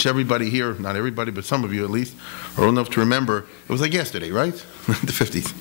which everybody here, not everybody, but some of you at least, are old enough to remember. It was like yesterday, right? the 50s.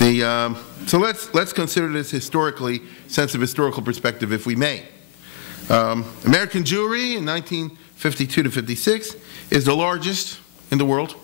The, um, so let's, let's consider this historically, sense of historical perspective, if we may. Um, American Jewry in 1952 to 56 is the largest in the world.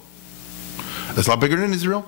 It's a lot bigger than Israel.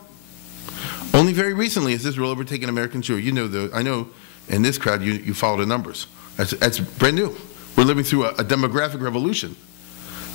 Only very recently has Israel overtaken American Jewry. You know, the, I know in this crowd you, you follow the numbers. That's, that's brand new. We're living through a, a demographic revolution.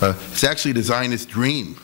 Uh, it's actually the Zionist dream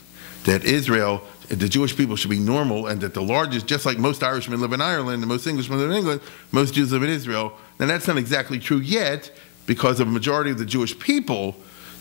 that Israel, the Jewish people should be normal and that the largest, just like most Irishmen live in Ireland and most Englishmen live in England, most Jews live in Israel. Now that's not exactly true yet because a majority of the Jewish people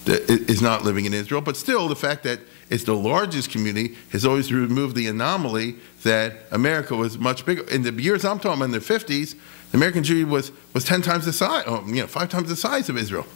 is not living in Israel, but still the fact that it's the largest community has always removed the anomaly that America was much bigger. In the years I'm talking about, in the 50s, the American Jew was, was 10 times the size, oh, you know, five times the size of Israel.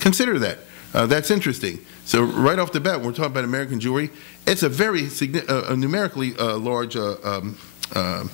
Consider that. Uh, that's interesting. So right off the bat, when we're talking about American Jewry, it's a very uh, numerically uh, large uh, um, uh,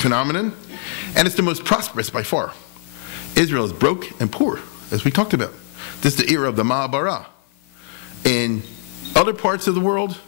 phenomenon, and it's the most prosperous by far. Israel is broke and poor, as we talked about. This is the era of the Ma'abara. In other parts of the world,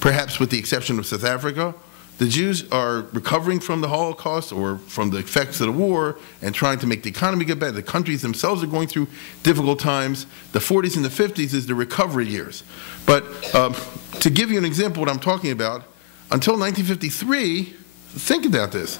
perhaps with the exception of South Africa, the Jews are recovering from the Holocaust or from the effects of the war and trying to make the economy get better. The countries themselves are going through difficult times. The 40s and the 50s is the recovery years. But um, to give you an example of what I'm talking about, until 1953, think about this.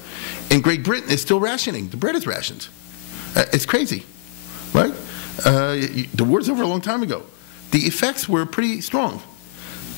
In Great Britain, it's still rationing. The bread is rationed. Uh, it's crazy, right? Uh, the war's over a long time ago. The effects were pretty strong,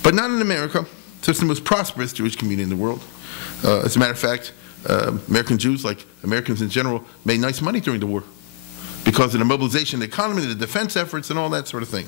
but not in America. So it's the most prosperous Jewish community in the world. Uh, as a matter of fact, uh, American Jews, like Americans in general, made nice money during the war because of the mobilization of the economy, the defense efforts, and all that sort of thing.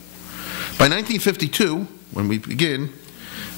By 1952, when we begin,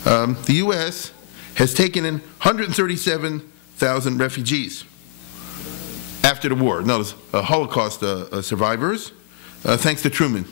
um, the U.S. has taken in 137,000 refugees after the war. Notice, uh, Holocaust uh, uh, survivors, uh, thanks to Truman,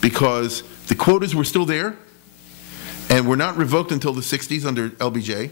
because the quotas were still there, and were not revoked until the 60s under LBJ.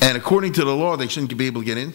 And according to the law, they shouldn't be able to get in.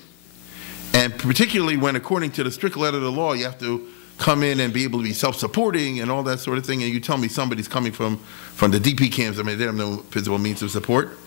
And particularly when, according to the strict letter of the law, you have to come in and be able to be self-supporting and all that sort of thing. And you tell me somebody's coming from, from the DP camps, I mean, they have no physical means of support.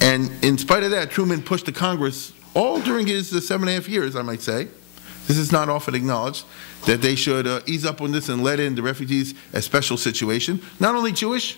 And in spite of that, Truman pushed the Congress all during his uh, seven and a half years, I might say. This is not often acknowledged, that they should uh, ease up on this and let in the refugees a special situation. Not only Jewish,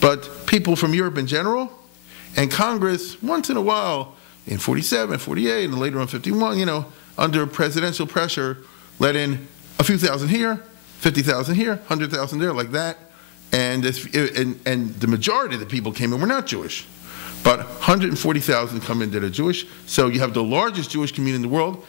but people from Europe in general, and Congress, once in a while, in 47, 48, and later on 51, you know, under presidential pressure, let in a few thousand here, 50,000 here, 100,000 there, like that. And, and, and the majority of the people came in were not Jewish. But 140,000 come in that are Jewish. So you have the largest Jewish community in the world,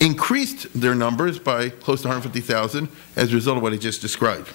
increased their numbers by close to 150,000 as a result of what I just described.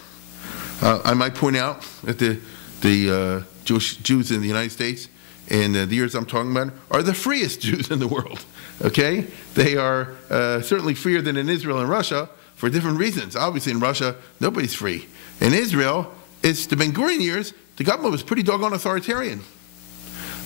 Uh, I might point out that the the uh, Jewish Jews in the United States in uh, the years I'm talking about are the freest Jews in the world. Okay, they are uh, certainly freer than in Israel and Russia for different reasons. Obviously, in Russia, nobody's free. In Israel, it's the Ben Gurion years. The government was pretty doggone authoritarian.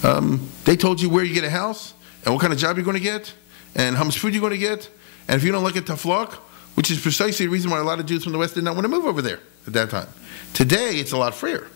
Um, they told you where you get a house and what kind of job you're going to get and how much food you're going to get. And if you don't like it, taflok, which is precisely the reason why a lot of Jews from the West did not want to move over there at that time. Today, it's a lot freer.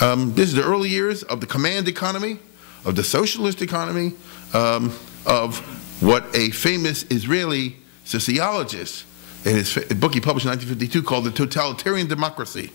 Um, this is the early years of the command economy, of the socialist economy, um, of what a famous Israeli sociologist in his book he published in 1952 called The Totalitarian Democracy.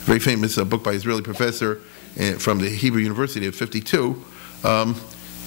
Very famous uh, book by Israeli professor uh, from the Hebrew University of 52. Um,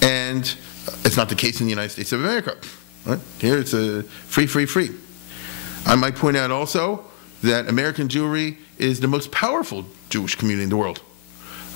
and it's not the case in the United States of America. Right? Here it's a free, free, free. I might point out also that American Jewry is the most powerful Jewish community in the world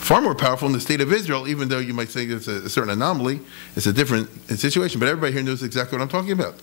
far more powerful in the state of Israel, even though you might think it's a, a certain anomaly. It's a different situation, but everybody here knows exactly what I'm talking about.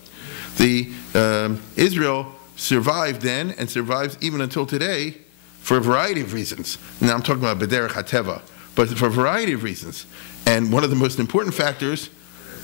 The um, Israel survived then and survives even until today for a variety of reasons. Now I'm talking about Bederech HaTeva, but for a variety of reasons. And one of the most important factors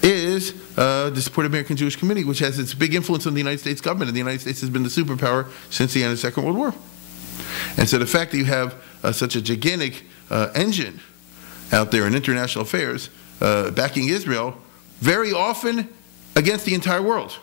is uh, the support of American Jewish community, which has its big influence on the United States government. And the United States has been the superpower since the end of the Second World War. And so the fact that you have uh, such a gigantic uh, engine out there in international affairs uh, backing Israel, very often against the entire world.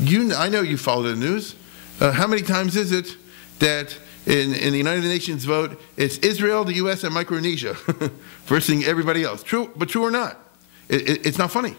You, I know you follow the news. Uh, how many times is it that in, in the United Nations vote, it's Israel, the U.S., and Micronesia versus everybody else. True, but true or not, it, it, it's not funny.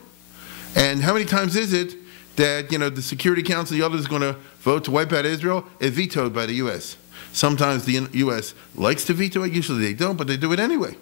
And how many times is it that you know the Security Council, the others, are going to vote to wipe out Israel? is vetoed by the U.S. Sometimes the U.S. likes to veto it. Usually they don't, but they do it anyway.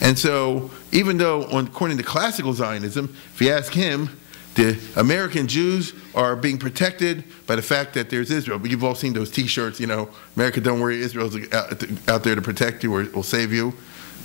And so, even though, according to classical Zionism, if you ask him, the American Jews are being protected by the fact that there's Israel. But you've all seen those T-shirts, you know, America, don't worry, Israel's out, out there to protect you or will save you.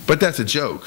But that's a joke.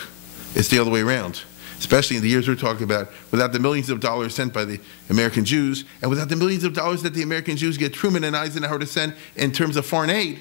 It's the other way around especially in the years we're talking about, without the millions of dollars sent by the American Jews, and without the millions of dollars that the American Jews get Truman and Eisenhower to send in terms of foreign aid,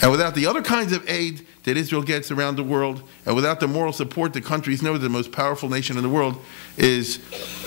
and without the other kinds of aid that Israel gets around the world, and without the moral support that countries know the most powerful nation in the world is,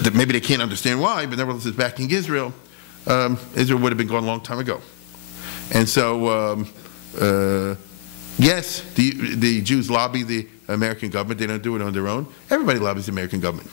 that maybe they can't understand why, but nevertheless is backing Israel, um, Israel would have been gone a long time ago. And so, um, uh, yes, the, the Jews lobby the American government. They don't do it on their own. Everybody lobbies the American government.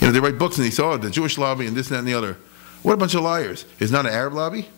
You know, they write books and they say, oh, the Jewish lobby and this, and that, and the other. What a bunch of liars. It's not an Arab lobby,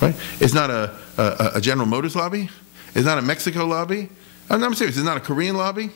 right? It's not a, a, a General Motors lobby. It's not a Mexico lobby. I'm, I'm serious. It's not a Korean lobby.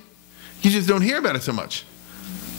You just don't hear about it so much.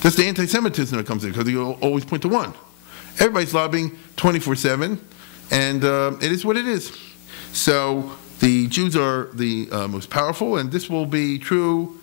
That's the anti-Semitism that comes in because you always point to one. Everybody's lobbying 24/7, and uh, it is what it is. So the Jews are the uh, most powerful, and this will be true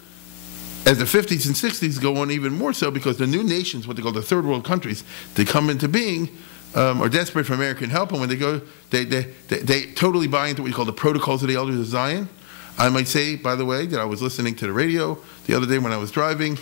as the 50s and 60s go on even more so because the new nations, what they call the third world countries, they come into being, um, are desperate for American help, and when they go, they, they, they, they, totally buy into what you call the protocols of the elders of Zion. I might say, by the way, that I was listening to the radio the other day when I was driving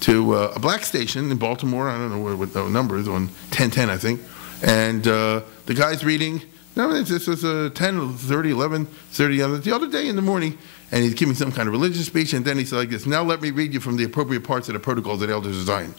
to uh, a black station in Baltimore. I don't know what, what the number is on 1010, I think. And uh, the guy's reading this was a 10, 30, 11, 30, the other day in the morning, and he's giving some kind of religious speech, and then he said like this, now let me read you from the appropriate parts of the protocols that elders design.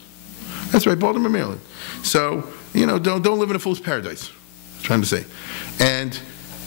That's right, Baltimore, Maryland. So, you know, don't, don't live in a fool's paradise, I'm trying to say. And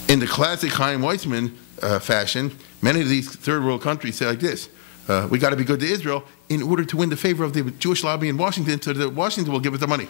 in the classic Chaim Weizmann uh, fashion, many of these third world countries say like this, uh, we got to be good to Israel in order to win the favor of the Jewish lobby in Washington so that Washington will give us the money.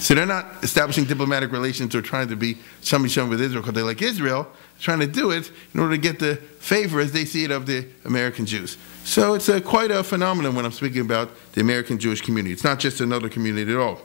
So they're not establishing diplomatic relations or trying to be somebody showing with Israel because they like Israel, trying to do it in order to get the favor as they see it of the American Jews. So it's a, quite a phenomenon when I'm speaking about the American Jewish community. It's not just another community at all.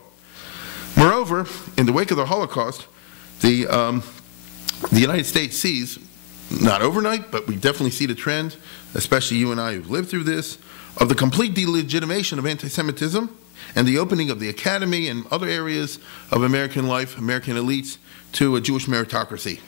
Moreover, in the wake of the Holocaust, the, um, the United States sees, not overnight, but we definitely see the trend, especially you and I who've lived through this, of the complete delegitimation of anti Semitism and the opening of the academy and other areas of American life, American elites, to a Jewish meritocracy.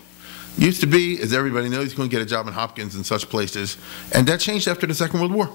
Used to be, as everybody knows, you couldn't get a job in Hopkins and such places, and that changed after the Second World War.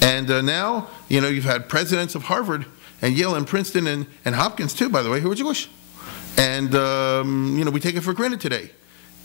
And uh, now, you know, you've had presidents of Harvard and Yale and Princeton and, and Hopkins too, by the way, who are Jewish. And, um, you know, we take it for granted today.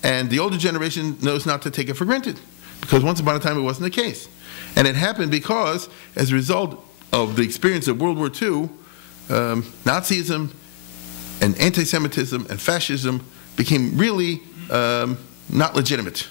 And the older generation knows not to take it for granted because once upon a time it wasn't the case. And it happened because, as a result of the experience of World War II, um, Nazism and anti Semitism and fascism became really um, not legitimate.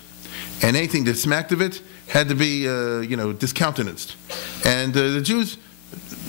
And anything that smacked of it had to be, uh, you know, discountenanced. And uh, the Jews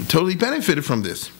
totally benefited from this.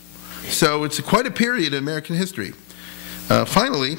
So it's quite a period in American history. Uh, finally,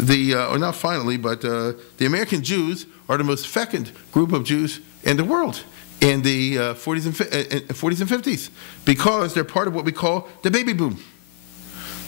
the, uh, or not finally, but uh, the American Jews are the most fecund group of Jews in the world in the uh, 40s, and, uh, 40s and 50s because they're part of what we call the baby boom.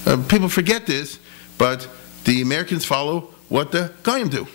Uh, people forget this, but the Americans follow what the Goyim do.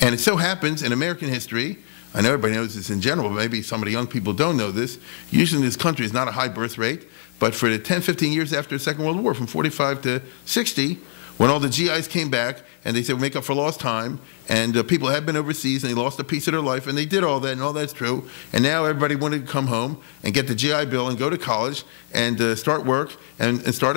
And it so happens in American history, I know everybody knows this in general, but maybe some of the young people don't know this. Usually in this country, it's not a high birth rate, but for the 10, 15 years after the Second World War, from 45 to 60, when all the GIs came back and they said, we make up for lost time, and uh, people had been overseas and they lost a piece of their life, and they did all that, and all that's true. And now everybody wanted to come home and get the GI Bill and go to college and uh, start work and, and, start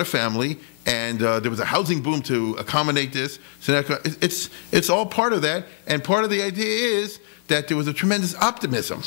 a family. And uh, there was a housing boom to accommodate this. So it's, it's all part of that. And part of the idea is that there was a tremendous optimism.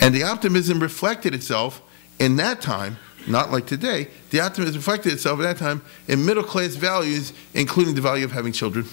And the optimism reflected itself in that time not like today, the optimism reflected itself at that time in middle class values, including the value of having children.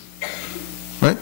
Right?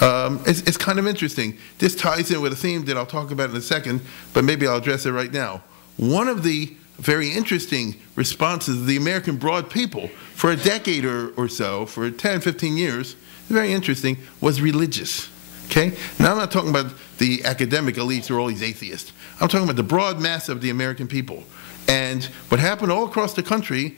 Um, it's, it's kind of interesting. This ties in with a theme that I'll talk about in a second, but maybe I'll address it right now. One of the very interesting responses of the American broad people for a decade or, or so, for 10, 15 years, very interesting, was religious. Okay? Now I'm not talking about the academic elites or all these atheists. I'm talking about the broad mass of the American people. And what happened all across the country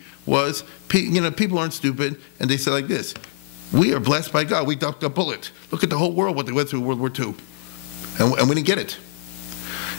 was, you know, people aren't stupid, and they said like this, we are blessed by God. We ducked a bullet. Look at the whole world, what they went through in World War II. And, and we didn't get it.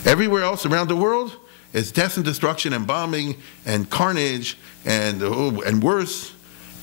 Everywhere else around the world is death and destruction and bombing and carnage and, oh, and worse.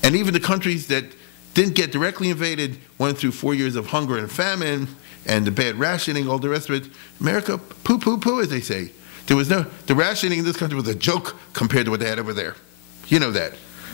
And even the countries that didn't get directly invaded went through four years of hunger and famine and the bad rationing, all the rest of it. America, poo, poo, poo, as they say. There was no, the rationing in this country was a joke compared to what they had over there. You know that,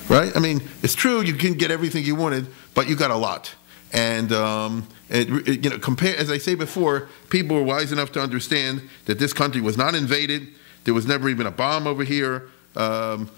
right? I mean, it's true you can get everything you wanted, but you got a lot. And, um, it, it, you know, compare, as I say before, people were wise enough to understand that this country was not invaded. There was never even a bomb over here. Um,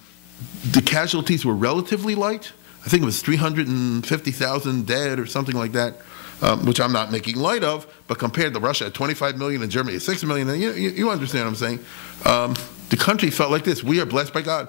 the casualties were relatively light. I think it was 350,000 dead or something like that, um, which I'm not making light of, but compared to Russia at 25 million and Germany at 6 million, you, you, you understand what I'm saying. Um, the country felt like this. We are blessed by God.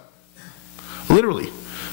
Literally.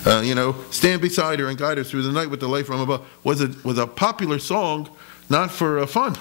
Uh, you know, Stand Beside Her and Guide her Through the Night with the Light from Above was a, was a popular song, not for uh, fun,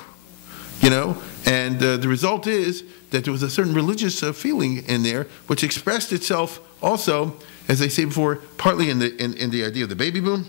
you know. And uh, the result is that there was a certain religious uh, feeling in there, which expressed itself also, as I say before, partly in the, in, in the idea of the baby boom.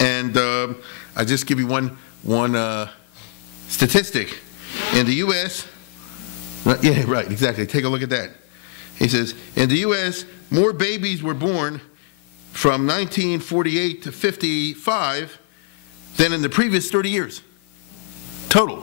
And um, I just give you one, one uh, statistic. In the U.S., yeah, right, exactly. Take a look at that. He says, in the U.S., more babies were born from 1948 to 55 than in the previous 30 years. Total.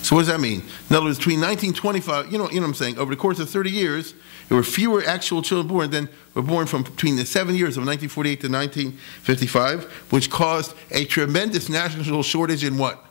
So what does that mean? In other words, between 1925, you know, you know what I'm saying, over the course of 30 years, there were fewer actual children born than were born from between the seven years of 1948 to 1955, which caused a tremendous national shortage in what?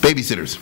Babysitters.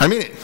I mean it.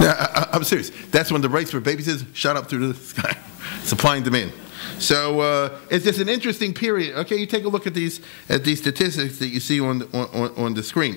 Now, I, am serious. That's when the rates for babysitters shot up through the sky. Supply and demand. So uh, it's just an interesting period. Okay, you take a look at these at these statistics that you see on the, on, on the screen.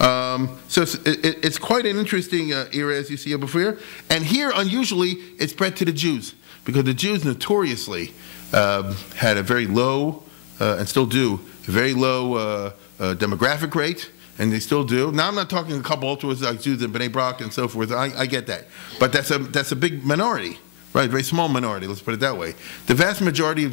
Um, so it's, it, it's, quite an interesting uh, era, as you see over here. And here, unusually, it's spread to the Jews because the Jews notoriously uh, had a very low, uh, and still do, a very low uh, uh, demographic rate and they still do. Now I'm not talking a couple ultras like Jews and Bnei Brak and so forth. I, I, get that, but that's a that's a big minority. Right, very small minority, let's put it that way. The vast majority of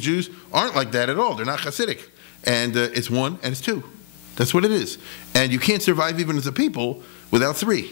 Jews aren't like that at all. They're not Hasidic. And uh, it's one and it's two. That's what it is. And you can't survive even as a people without three.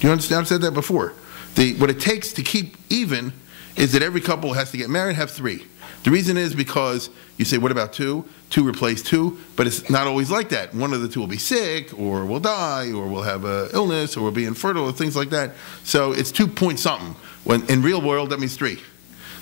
You understand? I've said that before. The, what it takes to keep even is that every couple has to get married have three. The reason is because you say, what about two? Two replace two, but it's not always like that. One of the two will be sick, or will die, or will have an illness, or will be infertile, or things like that. So it's two point something. When in real world, that means three.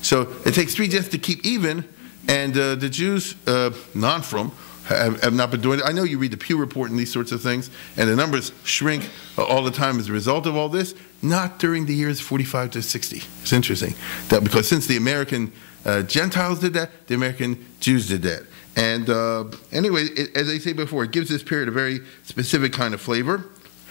So it takes three deaths to keep even, and uh, the Jews, uh, non-frum, have, have, not been doing it. I know you read the Pew Report and these sorts of things, and the numbers shrink all the time as a result of all this. Not during the years 45 to 60. It's interesting that because since the American uh, Gentiles did that, the American Jews did that. And uh, anyway, it, as I say before, it gives this period a very specific kind of flavor.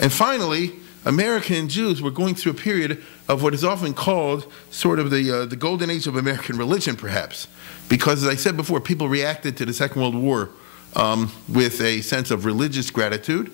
And finally, American Jews were going through a period of what is often called sort of the, uh, the golden age of American religion, perhaps. Because, as I said before, people reacted to the Second World War um, with a sense of religious gratitude.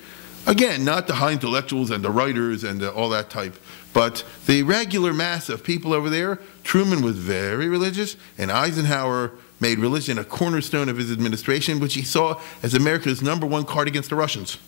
Again, not the high intellectuals and the writers and the, all that type, but the regular mass of people over there. Truman was very religious, and Eisenhower made religion a cornerstone of his administration, which he saw as America's number one card against the Russians.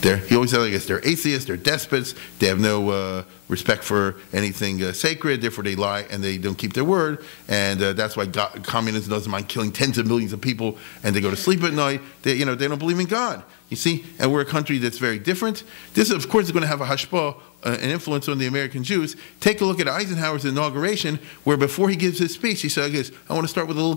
They're, he always said, I guess they're atheists, they're despots, they have no uh, respect for anything uh, sacred, therefore they lie and they don't keep their word. And uh, that's why God, communism doesn't mind killing tens of millions of people and they go to sleep at night. They, you know, they don't believe in God. You see, and we're a country that's very different. This, of course, is going to have a hashpah, uh, an influence on the American Jews. Take a look at Eisenhower's inauguration, where before he gives his speech, he says, I want to start with a little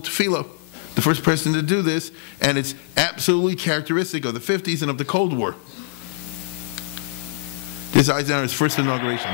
tefillah the first person to do this, and it's absolutely characteristic of the 50s and of the Cold War. This is Eisenhower's first inauguration.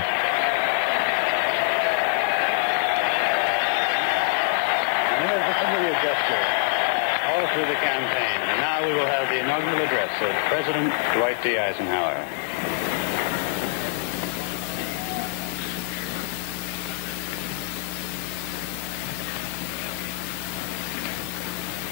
all through the campaign. And now we will have the inaugural address of President Dwight D. Eisenhower.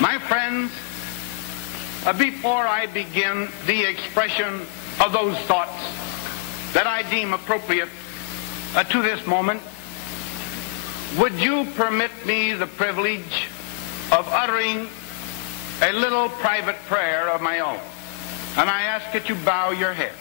My friends, uh, before I begin the expression of those thoughts that I deem appropriate uh, to this moment, would you permit me the privilege of uttering a little private prayer of my own? And I ask that you bow your heads.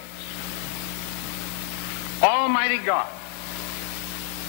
Almighty God,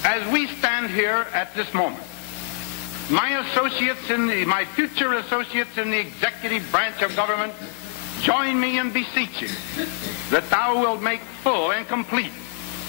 as we stand here at this moment, my associates in the, my future associates in the executive branch of government join me in beseeching that thou wilt make full and complete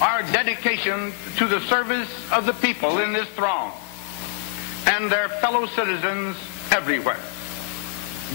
our dedication to the service of the people in this throng and their fellow citizens everywhere.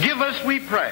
Give us, we pray,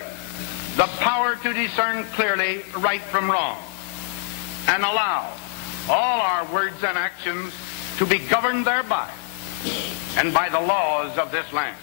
the power to discern clearly right from wrong and allow all our words and actions to be governed thereby and by the laws of this land.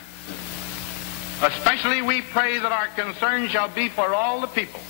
Especially we pray that our concern shall be for all the people,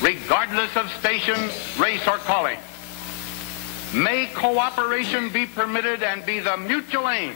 regardless of station, race, or calling. May cooperation be permitted and be the mutual aim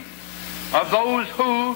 of those who,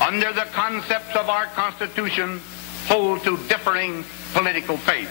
under the concepts of our Constitution, hold to differing political faiths,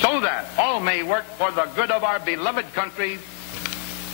so that all may work for the good of our beloved country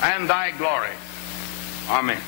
and thy glory. Amen.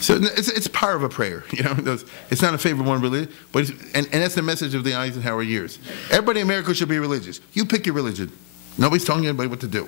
So it's, it's part of a prayer, you know. It's not a favorite one, really, but and, and that's the message of the Eisenhower years. Everybody in America should be religious. You pick your religion. Nobody's telling anybody what to do,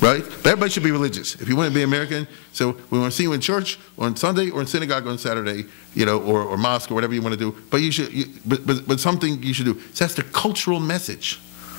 right? But everybody should be religious. If you want to be American, so we want to see you in church on Sunday or in synagogue on Saturday, you know, or, or mosque or whatever you want to do. But you should, you, but, but, but something you should do. So that's the cultural message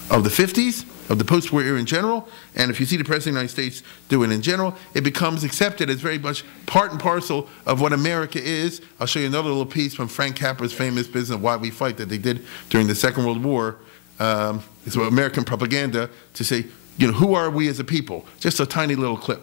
of the 50s, of the post-war era in general, and if you see the President of the United States do it in general, it becomes accepted as very much part and parcel of what America is. I'll show you another little piece from Frank Capra's famous business, Why We Fight, that they did during the Second World War. Um, it's American propaganda to say, you know, who are we as a people? Just a tiny little clip.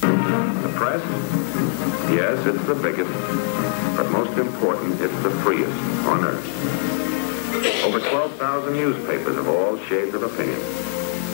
The press? Yes, it's the biggest, but most important, it's the freest on earth. Over 12,000 newspapers of all shades of opinion.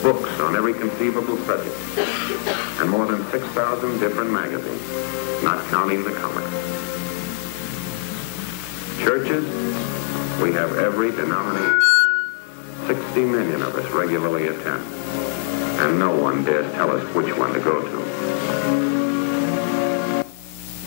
Books on every conceivable subject. And more than 6,000 different magazines, not counting the comics. Churches, we have every denomination. 60 million of us regularly attend. And no one dares tell us which one to go to.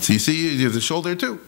So you see, there's a shoulder too.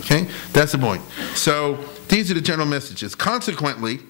Okay? That's the point. So these are the general messages. Consequently,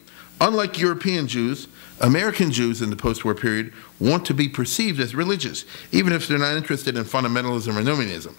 unlike European Jews, American Jews in the post-war period want to be perceived as religious, even if they're not interested in fundamentalism or nominalism.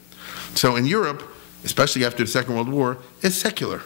So in Europe, especially after the Second World War, it's secular.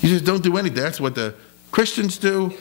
You just don't do anything. That's what the Christians do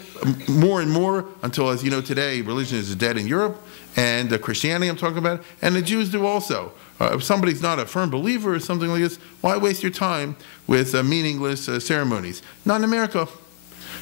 more and more until, as you know today, religion is dead in Europe, and the Christianity I'm talking about, and the Jews do also. Uh, if somebody's not a firm believer or something like this, why waste your time with uh, meaningless uh, ceremonies? Not in America.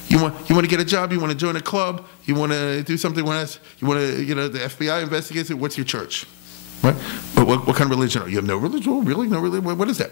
You want, you want to get a job, you want to join a club, you want to do something with you want to, you know, the FBI investigates it, what's your church? Right? But what, what kind of religion are you? You have no religion? Really? No religion? What, what is that?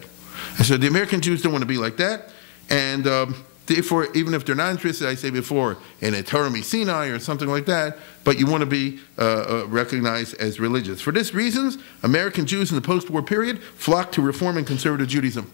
And so the American Jews don't want to be like that. And um, Therefore, even if they're not interested, I say before, in a Torah Sinai or something like that, but you want to be uh, uh, recognized as religious. For this reasons, American Jews in the post-war period flocked to Reform and Conservative Judaism.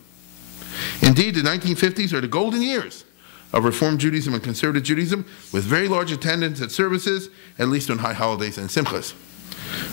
Indeed, the 1950s are the golden years of Reform Judaism and Conservative Judaism, with very large attendance at services, at least on high holidays and simchas.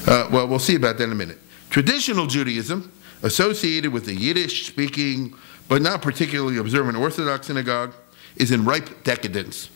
Uh, well, we'll see about that in a minute. Traditional Judaism, associated with the Yiddish-speaking, but not particularly observant Orthodox synagogue, is in ripe decadence.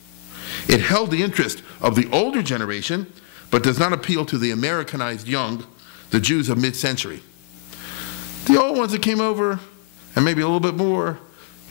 It held the interest of the older generation, but does not appeal to the Americanized young, the Jews of mid-century. The old ones that came over, and maybe a little bit more,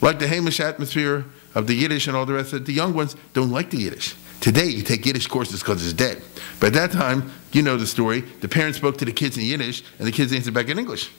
like the haimish atmosphere of the Yiddish and all the rest of it, the young ones don't like the Yiddish. Today, you take Yiddish courses because it's dead. But at that time, you know the story, the parents spoke to the kids in Yiddish, and the kids answered back in English.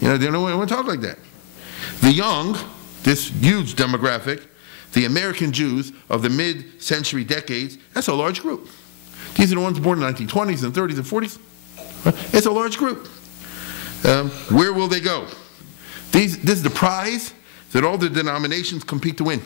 You know, they don't want to talk like that. The young, this huge demographic, the American Jews of the mid-century decades, that's a large group. These are the ones born in the 1920s and 30s and 40s. It's a large group. Um, where will they go? These, this is the prize that all the denominations compete to win.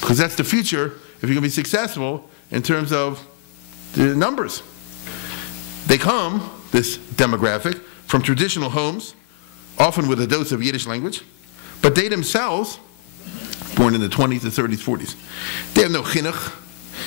Because that's the future if you're going to be successful in terms of the numbers. They come, this demographic, from traditional homes, often with a dose of Yiddish language, But they themselves, born in the 20s, the 30s, 40s, they have no chinuch.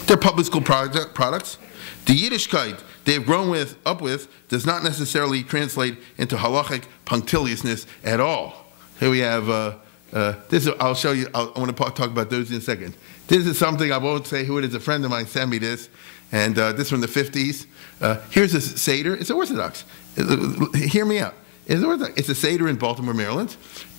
They're public school product, products. The Yiddishkeit they have grown with, up with does not necessarily translate into halachic punctiliousness at all. Here we have, uh, uh, this. Is, I'll show you, I'll, I want to talk about those in a second. This is something, I won't say who it is, a friend of mine sent me this, and uh, this from the 50s. Uh, here's a Seder, it's Orthodox. Uh, hear me out. It's, a Seder in Baltimore, Maryland,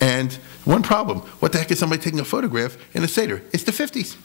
and one problem, what the heck is somebody taking a photograph in a Seder? It's the 50s.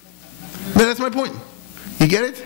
No, that's my point. You get it?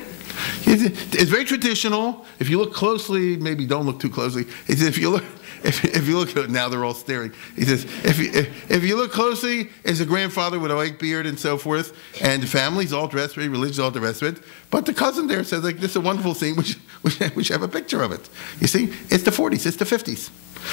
It's very traditional. If you look closely, maybe don't look too closely. If you look, if, if you look, at it now they're all staring. He says, if you, if, if you look closely, it's a grandfather with a white beard and so forth, and the family's all dressed, very religious, all the rest of it. But the cousin there says, like, this is a wonderful scene. Should, we should have a picture of it. You see, it's the 40s, it's the 50s.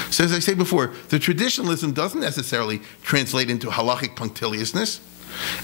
So as I say before, the traditionalism doesn't necessarily translate into halachic punctiliousness.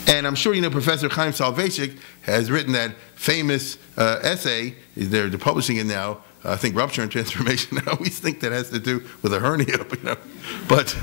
And I'm sure you know Professor Chaim Soloveitchik has written that famous uh, essay. They're, they're publishing it now. I think rupture and transformation. I always think that has to do with a hernia, you know. But,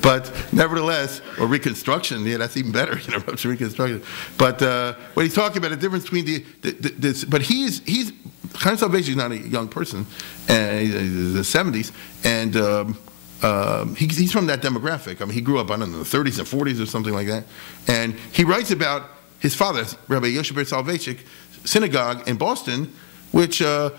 but nevertheless, or reconstruction. Yeah, that's even better. You know, rupture reconstruction. But uh, what he's talking about the difference between the, the, the this, but he's he's Chaim Soloveitchik is not a young person, and he's in the 70s, and. Um, um, he, he's from that demographic. I mean, he grew up, I don't know, the 30s and 40s or something like that. And he writes about his father, Rabbi Yoshe Ber Soloveitchik, synagogue in Boston, which uh,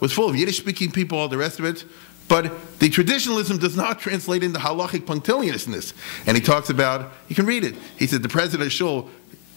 was full of Yiddish-speaking people, all the rest of it. But the traditionalism does not translate into halachic punctiliousness. And he talks about, you can read it. He said the president of Shul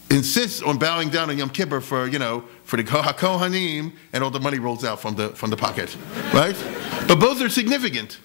insists on bowing down on Yom Kippur for, you know, for the Kohanim, and all the money rolls out from the, from the pocket, right? But both are significant,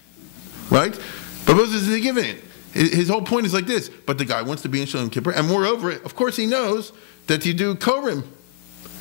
right? But isn't giving it. His whole point is like this. But the guy wants to be in Shalom Kippur, and moreover, of course, he knows that you do Korim.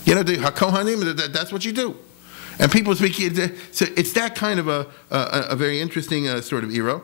You know, the Hakohanim, that, that's what you do. And people speak, so it's that kind of a, a, a very interesting uh, sort of era.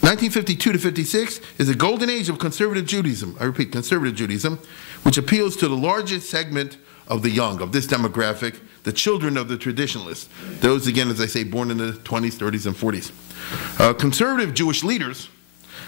1952 to 56 is a golden age of conservative Judaism. I repeat, conservative Judaism, which appeals to the largest segment of the young, of this demographic, the children of the traditionalists. Those, again, as I say, born in the 20s, 30s, and 40s. Uh, conservative Jewish leaders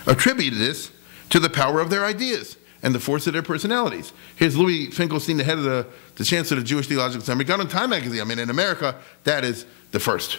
attributed this to the power of their ideas and the force of their personalities. Here's Louis Finkelstein, the head of the, the chancellor of the Jewish Theological Seminary, got on Time magazine. I mean, in America, that is the first.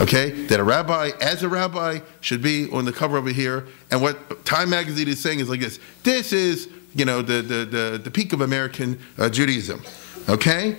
Okay? That a rabbi, as a rabbi, should be on the cover over here. And what Time magazine is saying is like this this is, you know, the, the, the, the peak of American uh, Judaism. Okay?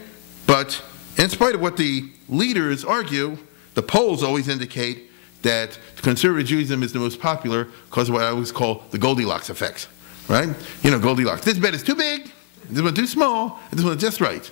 But in spite of what the leaders argue, the polls always indicate that conservative Judaism is the most popular because of what I always call the Goldilocks effect, right? You know, Goldilocks. This bed is too big, this one too small, and this one just right.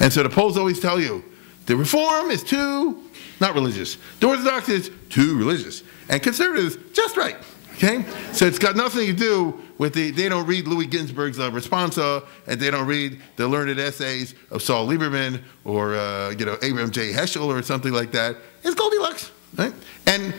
And so the polls always tell you the reform is too not religious, the Orthodox is too religious, and conservatives just right. Okay, so it's got nothing to do with the. They don't read Louis Ginzberg's uh, responsa, and they don't read the learned essays of Saul Lieberman or uh, you know Abraham J. Heschel or something like that. It's Goldilocks. Right? And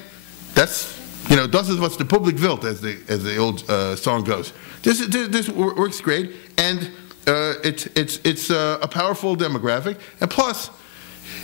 that's, you know, das ist was the public wilt, as the, as the old uh, song goes. This, this, this, works great, and uh, it's, it's, it's uh, a powerful demographic, and plus,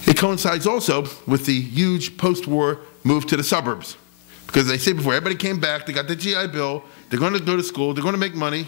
it coincides also with the huge post-war move to the suburbs. Because they say before, everybody came back, they got the GI Bill, they're going to go to school, they're going to make money,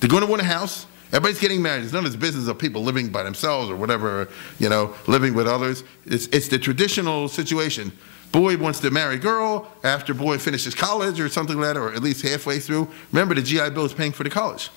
they're going to win a house, Everybody's getting married. It's none of this business of people living by themselves or whatever, you know, living with others. It's, it's the traditional situation. Boy wants to marry girl after boy finishes college or something like that, or at least halfway through. Remember, the GI Bill is paying for the college.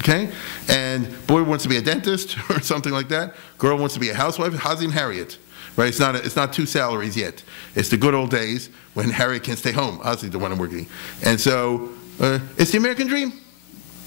Okay? And boy wants to be a dentist or something like that. Girl wants to be a housewife. Ozzie and Harriet. Right? It's not, a, it's not two salaries yet. It's the good old days when Harriet can stay home. Ozzie's the one I'm working. And so uh, it's the American dream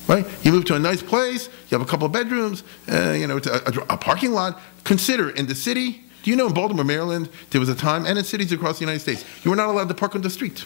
right? You move to a nice place, you have a couple of bedrooms, uh, you know, a, a, a, parking lot. Consider in the city, you know in Baltimore, Maryland, there was a time, and in cities across the United States, you were not allowed to park on the street.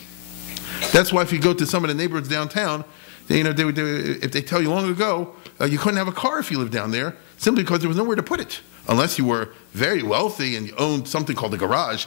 That's why if you go to some of the neighborhoods downtown, they, you know, they, they, if they tell you long ago, uh, you couldn't have a car if you lived down there, simply because there was nowhere to put it. Unless you were very wealthy and you owned something called a garage,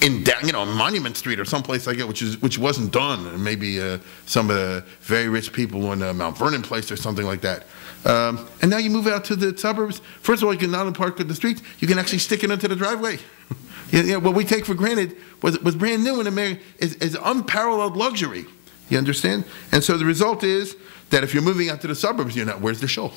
in down, you know Monument Street or someplace like that, which is which wasn't done, maybe uh, some of the very rich people on uh, Mount Vernon Place or something like that. Um, and now you move out to the suburbs. First of all, you can not only park at the streets, you can actually stick it into the driveway. you know, what we take for granted was was brand new in America is, is unparalleled luxury. You understand? And so the result is that if you're moving out to the suburbs, you're not, where's the shul?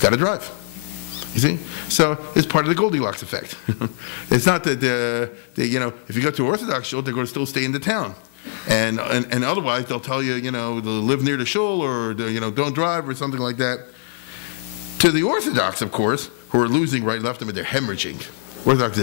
Got to drive. You see? So it's part of the Goldilocks effect. it's not that, uh, they, you know, if you go to Orthodox shul, they're going to still stay in the town. And, and, and otherwise, they'll tell you, you know, live near the shul or, you know, don't drive or something like that. To the Orthodox, of course, who are losing right and left, I mean, they're hemorrhaging. Orthodox,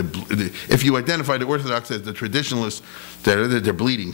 if you identify the Orthodox as the traditionalists, they're, they're bleeding.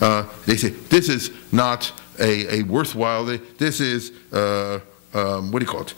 Uh, they say, this is not a, a worthwhile, this is, uh, um, what do you call it?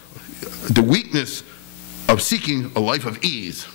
The weakness of seeking a life of ease.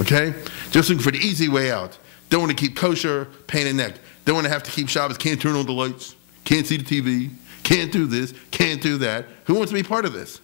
Okay? Just looking for the easy way out. Don't want to keep kosher, pain in the neck. Don't want to have to keep Shabbos, can't turn on the lights, can't see the TV, can't do this, can't do that. Who wants to be part of this?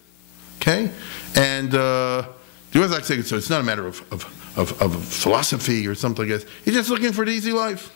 Okay? And uh, the Orthodox say, so it's not a matter of, of, of, of philosophy or something like this. He's just looking for the easy life.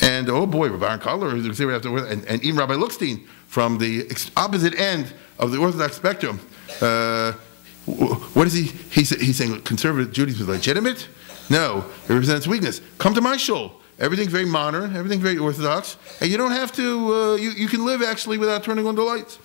And oh boy, Rabbi Kotler, and, and even Rabbi Lookstein from the opposite end of the Orthodox spectrum. Uh, what is he? He's, he's saying conservative Judaism is legitimate? No, it represents weakness. Come to my shul. Everything's very modern, everything's very orthodox, and you don't have to, uh, you, you can live actually without turning on the lights.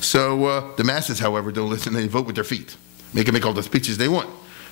So uh, the masses, however, don't listen, they vote with their feet. They can make all the speeches they want.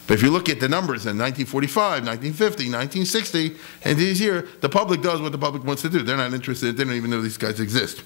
But if you look at the numbers in 1945, 1950, 1960, and these years, the public does what the public wants to do. They're not interested, they don't even know these guys exist.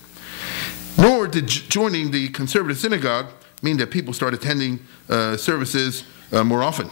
Nor did joining the conservative synagogue mean that people start attending uh, services uh, more often.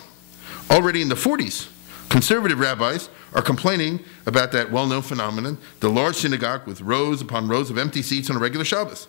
Already in the 40s, conservative rabbis are complaining about that well-known phenomenon, the large synagogue with rows upon rows of empty seats on a regular Shabbos.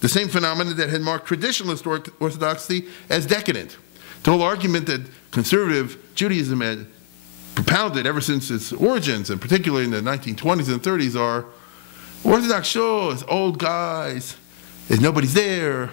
The same phenomenon that had marked traditionalist orthodoxy as decadent. The whole argument that conservative Judaism had propounded ever since its origins, and particularly in the 1920s and 30s, are Orthodox shul is old guys, there's nobody's there.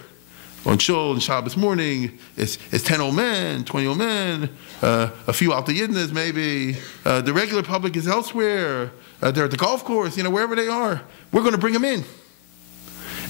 On shul on Shabbos morning, it's, it's 10 old men, 20 old men, uh, a few Alta Yidnas maybe. Uh, the regular public is elsewhere. Uh, they're at the golf course, you know, wherever they are. We're going to bring them in.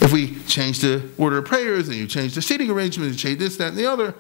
If we change the order of prayers and you change the seating arrangement and change this, that, and the other,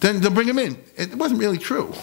then they'll bring them in. It wasn't really true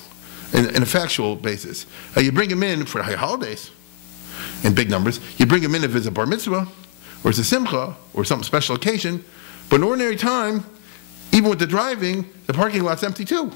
in, in a factual basis. Uh, you bring them in for high holidays in big numbers. You bring them in if it's a bar mitzvah or it's a simcha or some special occasion. But in ordinary time, even with the driving, the parking lot's empty too.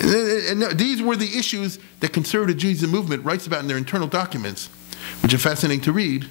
And these were the issues that conservative Judaism movement writes about in their internal documents, which are fascinating to read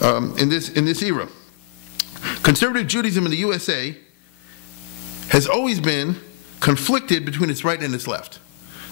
um, in, this, in this era. Conservative Judaism in the USA has always been conflicted between its right and its left.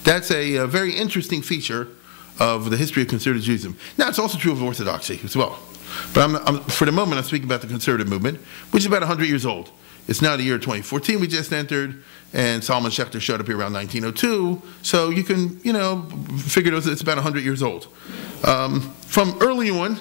That's a, a very interesting feature of the history of conservative Judaism. Now, it's also true of Orthodoxy as well. But I'm, I'm, for the moment, I'm speaking about the conservative movement, which is about 100 years old. It's now the year 2014 we just entered, and Solomon Schechter showed up here around 1902. So you can, you know, figure it's about 100 years old. Um, from early on,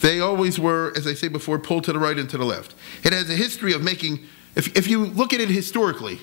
they always were, as I say before, pulled to the right and to the left. It has a history of making, if, if you look at it historically,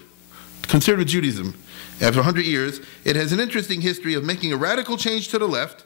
conservative Judaism, after 100 years, it has an interesting history of making a radical change to the left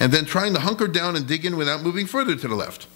and then trying to hunker down and dig in without moving further to the left.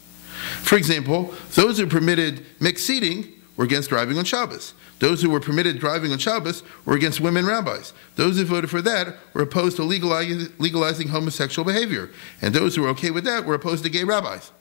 For example, those who permitted mixed seating were against driving on Shabbos. Those who were permitted driving on Shabbos were against women rabbis. Those who voted for that were opposed to legalizing homosexual behavior. And those who were okay with that were opposed to gay rabbis.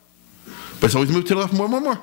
But it's always moved to the left more and more and more.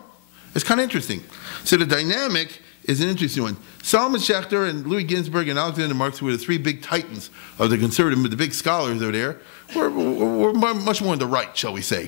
It's kind of interesting. So the dynamic is an interesting one. Solomon Schechter and Louis Ginzberg and Alexander Marx were the three big titans of the conservative, the big scholars over there, were, were much more on the right, shall we say.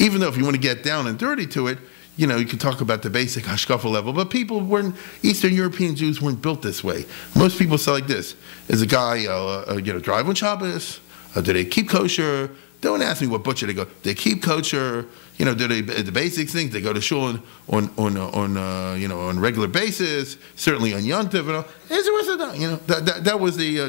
Even though if you want to get down and dirty to it, you know, you can talk about the basic hashkafa level, but people weren't, Eastern European Jews weren't built this way. Most people say like this, is a guy, uh, uh, you know, drive on Shabbos? Uh, do they keep kosher? Don't ask me what butcher they go. They keep kosher. You know, do they the basic things? They go to shul on on on, on uh, you know on regular basis. Certainly on yontiv and all. It's You know, that, that, that was the uh,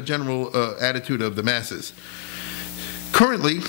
general uh, attitude of the masses. Currently,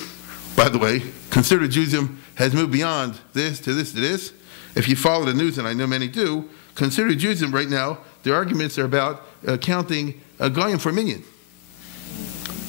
by the way, conservative Judaism has moved beyond this to this to this. If you follow the news, and I know many do, conservative Judaism right now, their arguments are about uh, counting a goyim for minyan.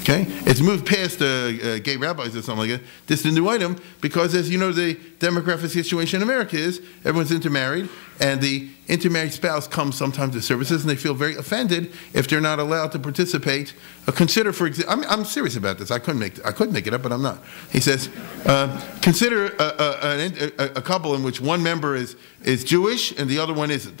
Okay, it's moved past uh, uh, gay rabbis or something like that. This is a new item because, as you know, the demographic situation in America is everyone's intermarried, and the intermarried spouse comes sometimes to services, and they feel very offended if they're not allowed to participate. Uh, consider, for example, I'm, I'm, serious about this. I couldn't make I couldn't make it up, but I'm not. He says, uh, consider a, a, a, a, couple in which one member is, is Jewish and the other one isn't.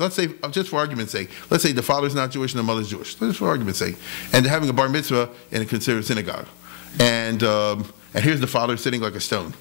Let's say, just for argument's sake, let's say the father's not Jewish and the mother's Jewish. Just for argument's sake. And they're having a bar mitzvah in a considered synagogue. And, um, and here's the father sitting like a stone.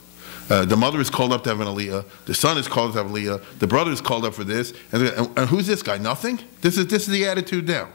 Uh, the mother is called up to have an aliyah. The son is called up to have an aliyah. The brother is called up for this. And, and, and who's this guy? Nothing? This is, this is the attitude now.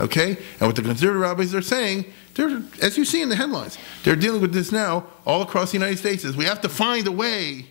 Okay? And what the conservative rabbis are saying, they're, as you see in the headlines, they're dealing with this now all across the United States, is we have to find a way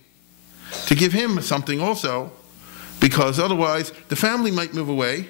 to give him something also, because otherwise the family might move away,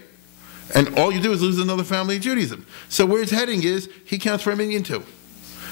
and all you do is lose another family in Judaism. So where it's heading is, he counts for a minyan too.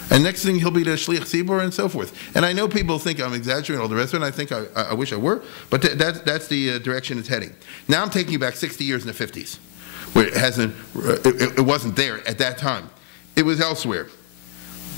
And next thing he'll be the Shliach Tzibur and so forth. And I know people think I'm exaggerating all the rest of it, and I think I, I wish I were, but th- that, that's the uh, direction it's heading. Now I'm taking you back 60 years in the 50s where it hasn't, uh, it, it wasn't there at that time. It was elsewhere.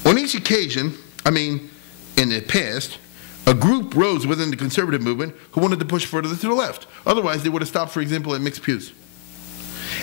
On each occasion, I mean, in the past, a group rose within the conservative movement who wanted to push further to the left. Otherwise, they would have stopped, for example, at mixed pews.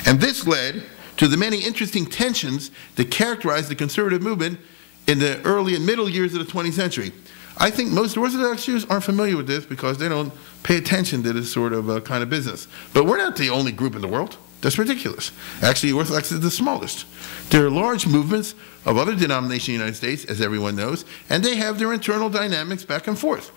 And this led to the many interesting tensions that characterized the conservative movement in the early and middle years of the 20th century. I think most Orthodox Jews aren't familiar with this because they don't pay attention to this sort of uh, kind of business. But we're not the only group in the world. That's ridiculous. Actually, Orthodox is the smallest. There are large movements of other denominations in the United States, as everyone knows, and they have their internal dynamics back and forth.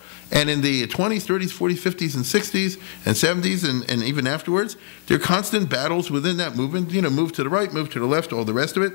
And in the 20s, 30s, 40s, 50s, and 60s, and 70s, and, and even afterwards, there are constant battles within that movement. You know, move to the right, move to the left, all the rest of it.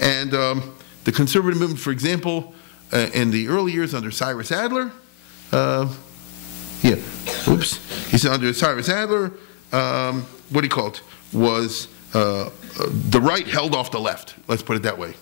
And um, the conservative movement, for example, uh, in the early years under Cyrus Adler, uh, yeah, oops, he said under Cyrus Adler, um, what do you call it? was uh, the right held off the left. Let's put it that way.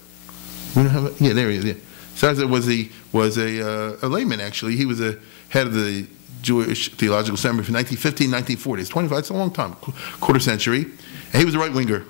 We don't have a, yeah, there he is. Yeah. Sazer was the was a, uh, a layman actually. He was a head of the Jewish Theological Seminary from 1915 1940. It's 25. It's a long time, quarter century. And he was a right winger.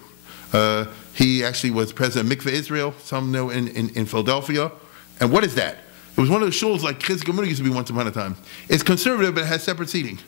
He actually was president of Mikveh Israel, some know in, in, in, Philadelphia. And what is that? It was one of the shuls like Chizkiah used to be once upon a time. It's conservative, but it has separate seating.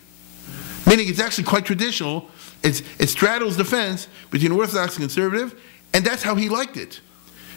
Meaning it's actually quite traditional it's, it straddles the fence between Orthodox and conservative, and that's how he liked it.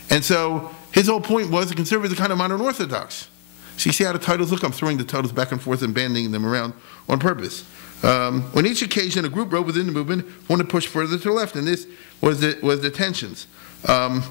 And so his whole point was the conservatives are kind of modern Orthodox. So you see how the titles look? I'm throwing the titles back and forth and banding them around on purpose. Um, on each occasion, a group wrote within the movement wanted to push further to the left, and this was the, was the tensions. Um,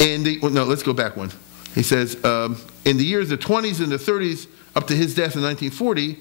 and the, well, no, let's go back one. He says, um, in the years the 20s and the 30s, up to his death in 1940,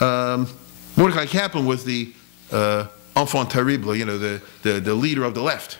um, Mordecai Kaplan was the uh, enfant terrible, you know, the, the, the leader of the left.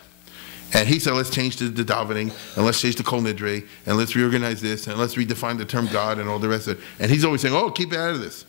And he said, let's change the, the davening, and let's change the kol nidre, and let's reorganize this, and let's redefine the term God, and all the rest of it. And he's always saying, oh, keep it out of this.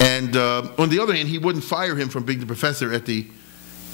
And uh, on the other hand, he wouldn't fire him from being the professor at the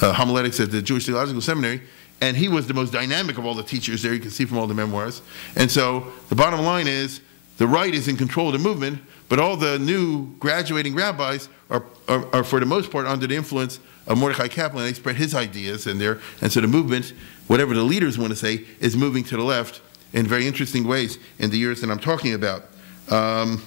uh, homiletics at the Jewish Theological Seminary, and he was the most dynamic of all the teachers there, you can see from all the memoirs. And so the bottom line is, the right is in control of the movement, but all the new graduating rabbis are, are, are, for the most part under the influence of Mordecai Kaplan. They spread his ideas in there. And so the movement, whatever the leaders want to say, is moving to the left in very interesting ways in the years that I'm talking about. Um,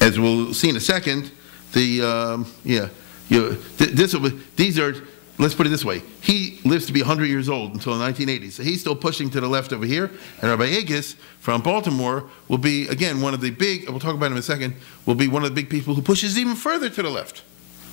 as we'll see in a second, the, um, yeah, you th- this will, these are let's put it this way. He lives to be 100 years old until the 1980s. So he's still pushing to the left over here. And Rabbi Agus from Baltimore will be, again, one of the big, we'll talk about him in a second, will be one of the big people who pushes even further to the left.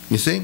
You see?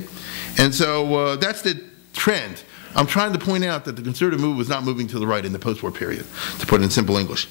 And so uh, that's the trend. I'm trying to point out that the conservative move was not moving to the right in the post war period, to put it in simple English.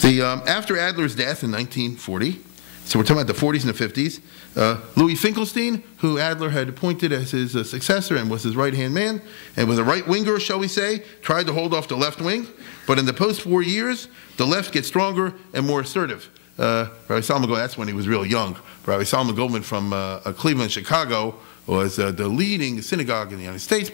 The, um, after Adler's death in 1940, so we're talking about the 40s and the 50s. Uh, Louis Finkelstein, who Adler had appointed as his uh, successor and was his right hand man, and was a right winger, shall we say, tried to hold off the left wing. But in the post war years, the left gets stronger and more assertive. Uh, Rabbi Solomon Goldman, that's when he was real young. Rabbi Solomon Goldman from uh, Cleveland, Chicago, was uh, the leading synagogue in the United States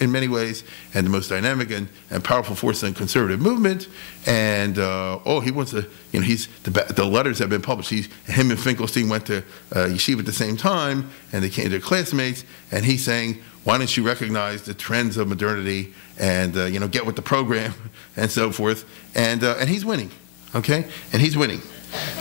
in many ways, and the most dynamic and, and powerful force in the conservative movement. And uh, oh, he wants to, you know, he's the, the letters have been published. He's, him and Finkelstein went to uh, yeshiva at the same time, and they came to classmates, and he's saying, why don't you recognize the trends of modernity and uh, you know get with the program and so forth? And uh, and he's winning, okay, and he's winning.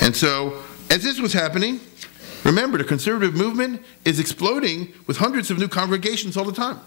And so as this was happening. Remember, the conservative movement is exploding with hundreds of new congregations all the time.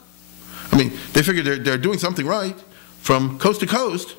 I mean, they figure they're, they're doing something right. From coast to coast,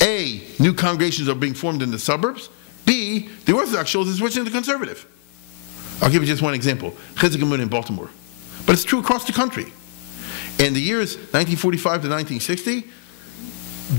A, new congregations are being formed in the suburbs. B, the Orthodox shul is switching to conservative. I'll give you just one example. Emunah in Baltimore. But it's true across the country. In the years 1945 to 1960,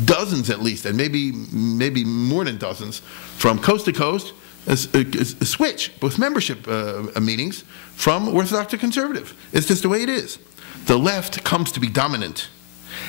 dozens at least, and maybe maybe more than dozens, from coast to coast, switch with membership uh, meetings from Orthodox to conservative. It's just the way it is. The left comes to be dominant.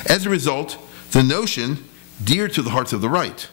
As a result, the notion, dear to the hearts of the right,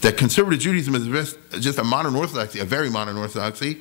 that conservative Judaism is just a modern orthodoxy, a very modern orthodoxy,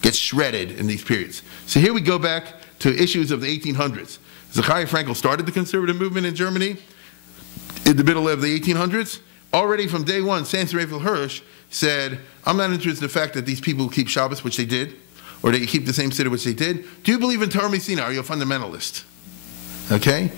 gets shredded in these periods. So here we go back to issues of the 1800s. Zechariah Frankel started the conservative movement in Germany in the middle of the 1800s. Already from day one, Samson Raphael Hirsch said, I'm not interested in the fact that these people keep Shabbos, which they did, or they keep the same Siddur, which they did. Do you believe in Torah MiSinai? Are you a fundamentalist? Okay?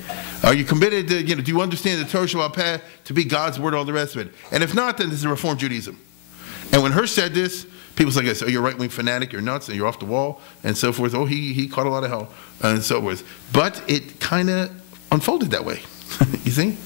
Are you committed to, you know, do you understand the Torah Shabbat to be God's word, all the rest of it? And if not, then this is Reform Judaism. And when Hirsch said this, people say, oh, you're a right wing fanatic, you're nuts, and you're off the wall, and so forth. Oh, he, he caught a lot of hell, and so forth. But it kind of unfolded that way, you see?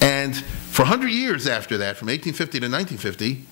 And for 100 years after that, from 1850 to 1950,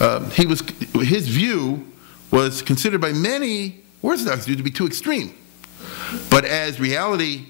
uh, he was, his view was considered by many Orthodox Jews to be too extreme. But as reality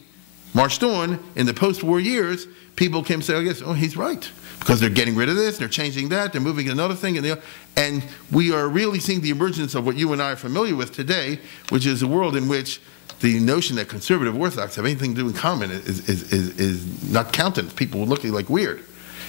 marched on in the post-war years, people came and said, I guess, oh, he's right. Because they're getting rid of this, they're changing that, they're moving another thing, and, and we are really seeing the emergence of what you and I are familiar with today, which is a world in which the notion that conservative Orthodox have anything to do in common is, is, is, is not counted. People looking like weird.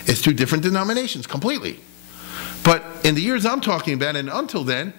It's two different denominations completely. But in the years I'm talking about, and until then,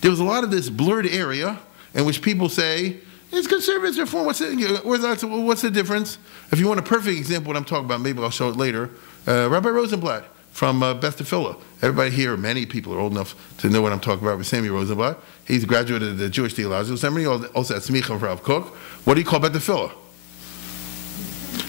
there was a lot of this blurred area in which people say, it's conservative reform. What's the, what's the difference? If you want a perfect example of what I'm talking about, maybe I'll show it later. Uh, Rabbi Rosenblatt from uh, Beth Tfilah. Everybody here, many people are old enough to know what I'm talking about with Sammy Rosenblatt. He's a graduate of the Jewish Theological Seminary, also at Smicha Rav Kook. What do you call Beth Tfilah?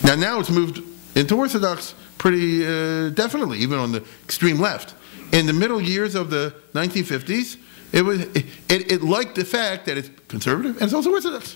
Now, now it's moved into Orthodox pretty uh, definitely, even on the extreme left. In the middle years of the 1950s, it, was, it, it, it liked the fact that it's conservative and it's also Orthodox.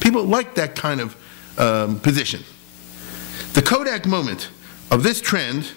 People liked that kind of um, position. The Kodak moment of this trend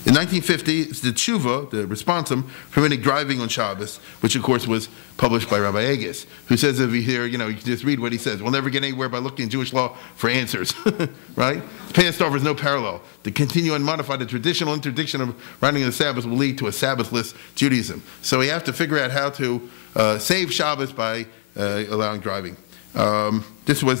in 1950, it's the tshuva, the responsum, preventing driving on Shabbos, which of course was published by Rabbi Agus, who says if you hear, you know, you can just read what he says. We'll never get anywhere by looking in Jewish law for answers, right? Past offers no parallel. To continue and modify the traditional interdiction of writing the Sabbath will lead to a Sabbathless Judaism. So we have to figure out how to uh, save Shabbos by uh, allowing driving. Um, this was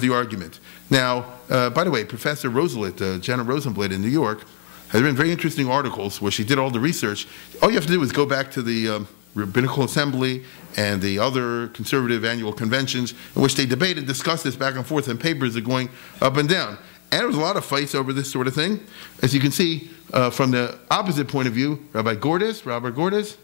the argument. Now, uh, by the way, Professor Rosalit, uh, Janet Rosenblatt in New York, has written very interesting articles where she did all the research. All you have to do is go back to the um, Rabbinical Assembly and the other conservative annual conventions in which they debate and discuss this back and forth, and papers are going up and down. And there was a lot of fights over this sort of thing. As you can see uh, from the opposite point of view, Rabbi Gordis, Robert Gordis,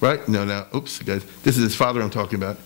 right? No, no, oops, guys. This is his father I'm talking about.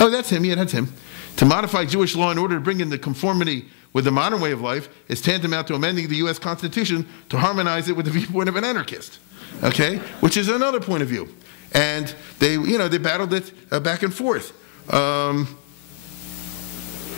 Oh, that's him. Yeah, that's him. To modify Jewish law in order to bring in the conformity with the modern way of life is tantamount to amending the U.S. Constitution to harmonize it with the viewpoint of an anarchist, okay? Which is another point of view. And they, you know, they battled it uh, back and forth. Um,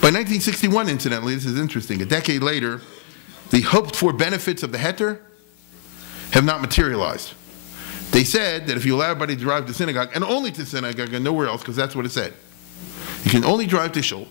by 1961, incidentally, this is interesting, a decade later, the hoped for benefits of the heter have not materialized. They said that if you allow everybody to drive to synagogue, and only to synagogue and nowhere else, because that's what it said, you can only drive to shul.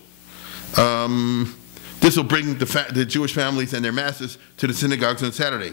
Um, this will bring the, the Jewish families and their masses to the synagogues on Saturday.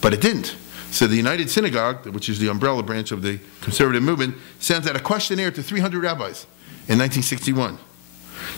But it didn't. So the United Synagogue, which is the umbrella branch of the conservative movement, sends out a questionnaire to 300 rabbis in 1961.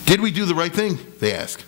Did we do the right thing? They ask.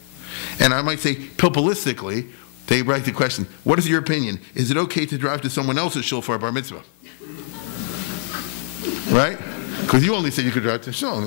And I might say, populistically, they write the question, what is your opinion? Is it okay to drive to someone else's shul for a bar mitzvah? right? Because you only said you could drive to shul,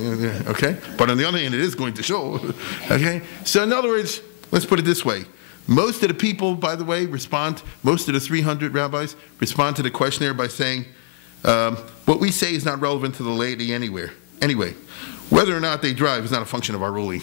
okay? But on the other hand, it is going to shul, okay? So in other words, let's put it this way. Most of the people, by the way, respond, most of the 300 rabbis respond to the questionnaire by saying, um, what we say is not relevant to the laity anywhere. Anyway, whether or not they drive is not a function of our ruling.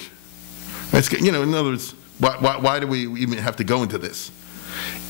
It's, you know, in other words, why, why, why do we even have to go into this?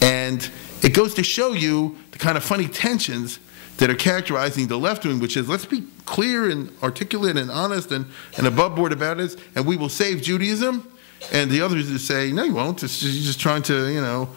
And it goes to show you the kind of funny tensions that are characterizing the left wing, which is let's be clear and articulate and honest and, and above board about it, and we will save Judaism. And the others just say, no, you won't. It's just, you're just trying to, you know,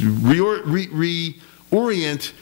re, re,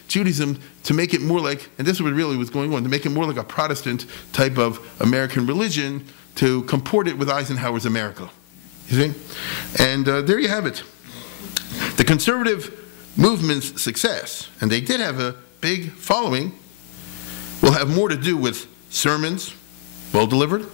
Judaism to make it more like, and this is what really was going on, to make it more like a Protestant type of American religion to comport it with Eisenhower's America. You see? And uh, there you have it. The conservative movement's success, and they did have a big following, will have more to do with sermons, well delivered,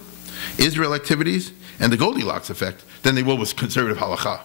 Israel activities, and the Goldilocks effect than they will with conservative halakha.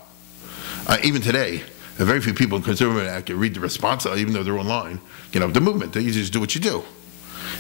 Uh, even today, very few people in conservative act read the response, even though they're online. You know, the movement, they just do what you do.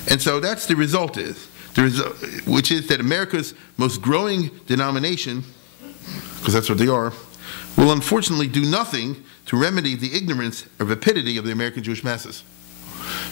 And so that's the result is, the resu- which is that America's most growing denomination, because that's what they are, will unfortunately do nothing to remedy the ignorance or vapidity of the American Jewish masses.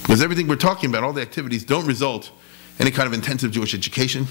Because everything we're talking about, all the activities, don't result in any kind of intensive Jewish education,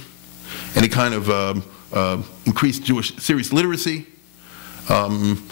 any kind of um, uh, increased Jewish serious literacy, um,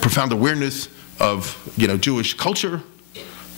profound awareness of you know Jewish culture,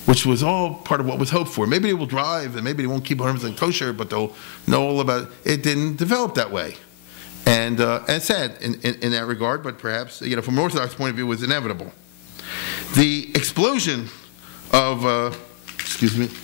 which was all part of what was hoped for. Maybe they will drive, and maybe they won't keep 100% kosher, but they'll know all about it. It didn't develop that way. And, uh, and sad in, in, in, that regard, but perhaps, you know, from an Orthodox point of view, it was inevitable. The explosion of, uh, excuse me,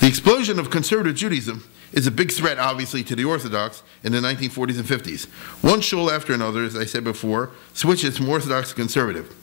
the explosion of conservative Judaism is a big threat, obviously, to the Orthodox in the 1940s and 50s. One shul after another, as I said before, switches from Orthodox to conservative.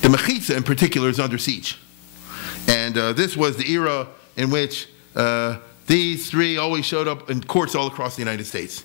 The Mechitza, in particular, is under siege. And uh, this was the era in which uh, these three always showed up in courts all across the United States.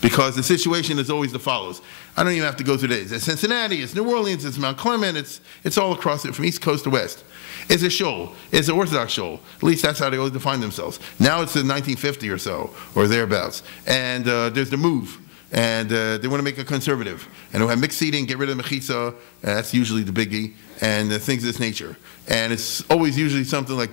Because the situation is always the follows. I don't even have to go through this. It's Cincinnati, it's New Orleans, it's Mount Clemens, it's, it's all across it from east coast to west. It's a shul. It's an Orthodox shul. At least that's how they always define themselves. Now it's the 1950 or so, or thereabouts. And uh, there's the move. And uh, they want to make a conservative. And they'll have mixed seating, get rid of the mechitza. That's usually the biggie. And uh, things of this nature. And it's always usually something like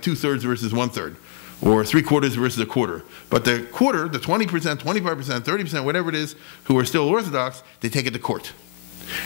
two thirds versus one third or three quarters versus a quarter. But the quarter, the 20%, 25%, 30%, whatever it is, who are still Orthodox, they take it to court.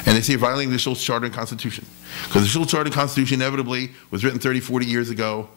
And they see it violating the shul's Charter and Constitution. Because the shul's Charter and Constitution inevitably was written 30, 40 years ago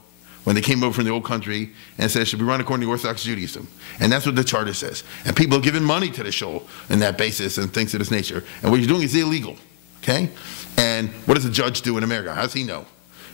when they came over from the old country and said it should be run according to Orthodox Judaism. And that's what the charter says. And people are giving money to the shul on that basis and things of this nature. And what you're doing is illegal. Okay? And what does a judge do in America? How does he know?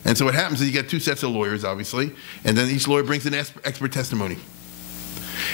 And so what happens is you get two sets of lawyers, obviously, and then each lawyer brings an expert testimony.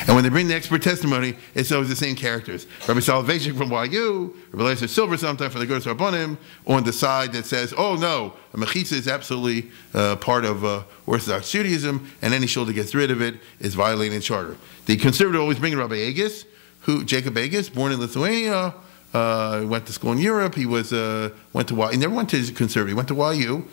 And when they bring the expert testimony, it's always the same characters. Rabbi Soloveitchik from YU, Rabbi Eliezer Silver sometimes from the Gersh Rabbanim, on the side that says, oh no, a mechitza is absolutely uh, part of uh, Orthodox Judaism, and any shul that gets rid of it is violating the charter. The conservative always bring Rabbi Agus, who Jacob Agus, born in Lithuania, uh, went to school in Europe. He was uh, went to Y. He never went to conservative. He went to YU,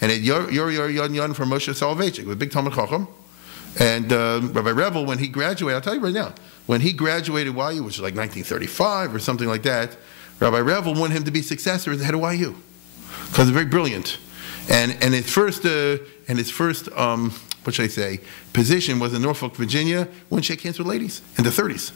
and at Yor Yor Yon Yon from Moshe Soloveitchik, with big Talmud Chacham. And uh, Rabbi Revel, when he graduated, I'll tell you right now, when he graduated YU, which was like 1935 or something like that, Rabbi Revel wanted him to be successor as the head of YU because he's very brilliant. And, and his first, uh, and his first um, what should I say, position was in Norfolk, Virginia, when shake hands with ladies in the 30s.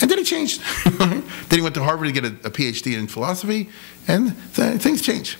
And then he changed. then he went to Harvard to get a, a PhD in philosophy, and th things changed.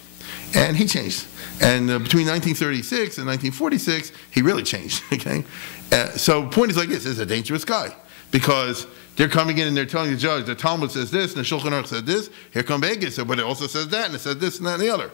And he changed. And uh, between 1936 and 1946, he really changed. Okay, uh, so point is like this: this is a dangerous guy because they're coming in and they're telling the judge the Talmud says this and the Shulchan Aruch said this. Here come Vegas, but it also says that and it says this and that and the other.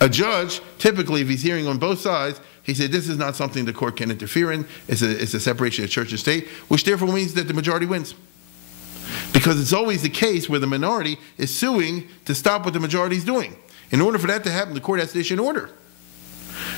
A judge, typically, if he's hearing on both sides, he said this is not something the court can interfere in. It's a, it's a separation of church and state, which therefore means that the majority wins. Because it's always the case where the minority is suing to stop what the majority is doing. In order for that to happen, the court has to issue an order.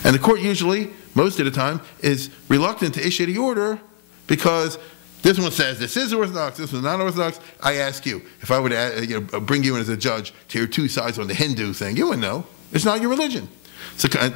And the court usually, most of the time, is reluctant to issue the order because this one says this is Orthodox, this is not Orthodox. I ask you, if I would uh, you know, bring you in as a judge to your two sides on the Hindu thing, you would know. It's not your religion. So uh,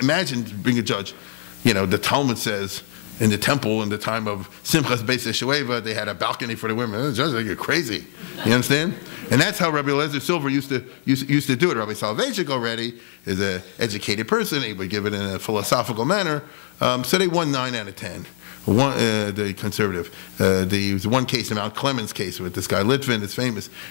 imagine being a judge. You know, the Talmud says in the temple in the time of Simchas Beis Shoeva, they had a balcony for the women. The judges, you're crazy. You understand? And that's how Rabbi Eliezer Silver used to, used, used to do it. Rabbi Soloveitchik already is an educated person. He would give it in a philosophical manner. Um, so they won 9 out of 10. One, uh, the conservative. Uh, the, was one case, the Mount Clemens case with this guy Litvin, it's famous,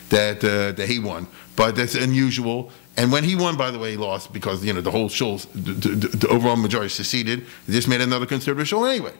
that, uh, that he won. But that's unusual. And when he won, by the way, he lost because, you know, the whole shul, the, the, the overall majority seceded. Just made another conservative shul anyway.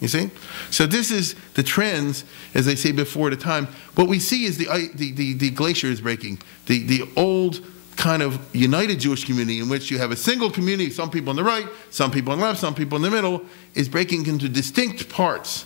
You see? So this is the trends, as I say before, the time. What we see is the, the, the, the glacier is breaking. The, the old kind of united Jewish community in which you have a single community, some people on the right, some people on the left, some people in the middle, is breaking into distinct parts,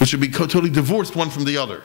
which should be totally divorced one from the other.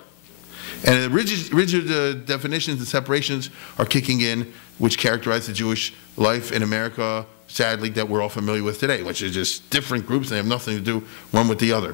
And rigid, rigid uh, definitions and separations are kicking in, which characterize the Jewish life in America, sadly, that we're all familiar with today, which is just different groups and they have nothing to do one with the other.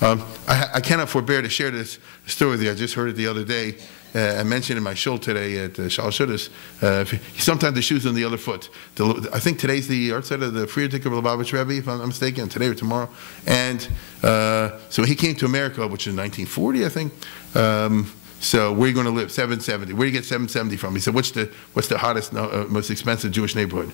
Um, I, I, cannot forbear to share this story with you. I just heard it the other day. Uh, I mentioned in my show today at uh, Shal uh, sometimes the shoe's on the other foot. The, I think today's the yahrzeit of the Frierdiker Lubavitch Rebbe, if I'm not mistaken, today or tomorrow. And uh, so he came to America, which is 1940, I think. Um, so where are you going to live? 770. Where do you get 770 from? He said, what's the, what's the hottest, uh, most expensive Jewish neighborhood?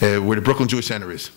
Uh, where the Brooklyn Jewish Center is.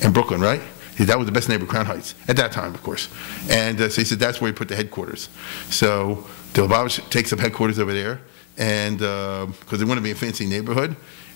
In Brooklyn, right? That was the best neighborhood, Crown Heights, at that time, of course. And uh, so he said, that's where he put the headquarters. So the Lubavitch takes up headquarters over there, and because uh, they want to be a fancy neighborhood.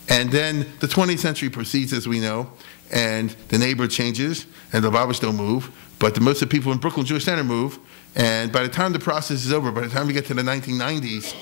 And then the 20th century proceeds, as we know, and the neighborhood changes, and the Lubavitch don't move, but the, most of the people in Brooklyn Jewish Center move, and by the time the process is over, by the time we get to the 1990s,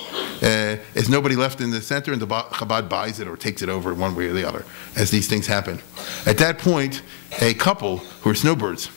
uh, there's nobody left in the center, and the Chabad buys it or takes it over one way or the other as these things happen. At that point, a couple who are snowbirds,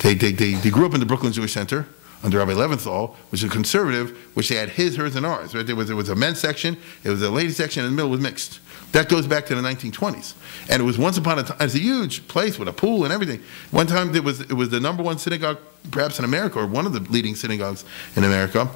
they, they, they, they grew up in the Brooklyn Jewish Center under Rabbi Levinthal, which is a conservative, which they had his, hers, and ours. Right? There was, there was a men's section, it was a ladies section, and the middle was mixed. That goes back to the 1920s. And it was once upon a time, it's a huge place with a pool and everything. One time it was, it was the number one synagogue perhaps in America, or one of the leading synagogues in America.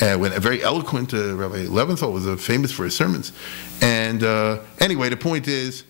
And when a very eloquent uh, Rabbi Levinthal was uh, famous for his sermons. And uh, anyway, the point is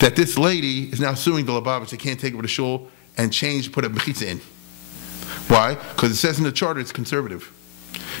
that this lady is now suing the Lubavitch. They can't take over the shul and change, put a mechitza in. Why? Because it says in the charter it's conservative.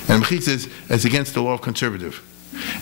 And mechitza is, is against the law of conservative.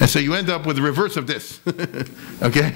And so you end up with the reverse of this. okay?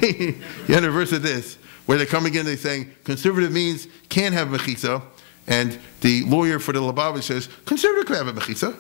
you end the reverse of this, where they're coming in, they're saying conservative means can't have mechitza, and the lawyer for the Lubavitch says conservative can have a mechitza.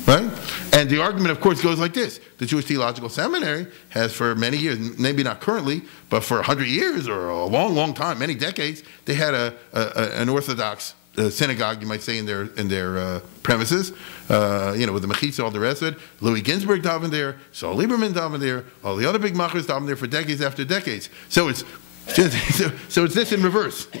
Right? And the argument, of course, goes like this. The Jewish Theological Seminary has for many years, maybe not currently, but for 100 years or a long, long time, many decades, they had a, a an Orthodox uh, synagogue, you might say, in their in their uh, premises. Uh, you know, with the mechitza, all the rest of it. Louis Ginzberg davened there. Saul Lieberman davened there. All the other big machers davened there for decades after decades. So it's so, so it's this in reverse. You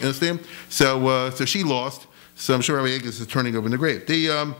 understand? So uh, so she lost. So I'm sure Rabbi Agus is turning over in the grave. The um,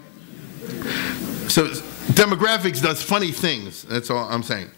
so demographics does funny things. That's all I'm saying.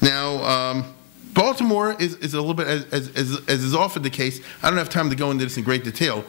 Now. Um, Baltimore is, is a little bit, as, as, as is often the case, I don't have time to go into this in great detail,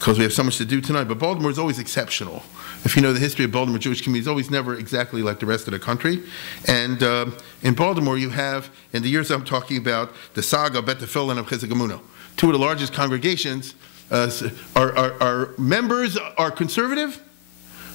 because we have so much to do tonight. But Baltimore is always exceptional. If you know the history of Baltimore Jewish community, it's always never exactly like the rest of the country. And uh, in Baltimore, you have, in the years I'm talking about, the saga Beth and of Chizuk Two of the largest congregations uh, are, are, are, members are conservative,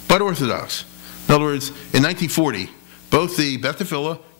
but Orthodox. In other words, in 1940, both the Beth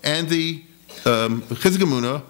and the um, Chizuk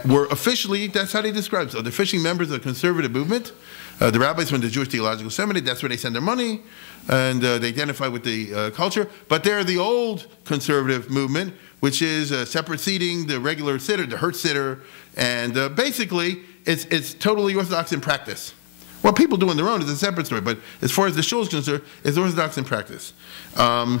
were officially, that's how they describe it, so they're officially members of the conservative movement, uh, the rabbis from the Jewish Theological Seminary, that's where they send their money, and uh, they identify with the uh, culture. But they're the old conservative movement, which is uh, separate seating, the regular siddur, the Hertz siddur, and uh, basically it's, it's totally Orthodox in practice. What people do on their own is a separate story, but as far as the shul is concerned, it's Orthodox in practice. Um,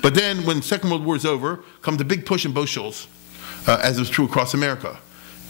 but then when Second World War is over, comes a big push in both shuls, uh, as was true across America.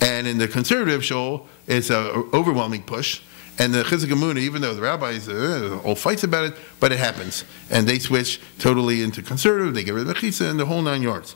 And in the conservative shul, it's an overwhelming push. And the Chizuk even though the rabbis uh, all fights about it, but it happens. And they switch totally into conservative, they get rid of the Chisa and the whole nine yards.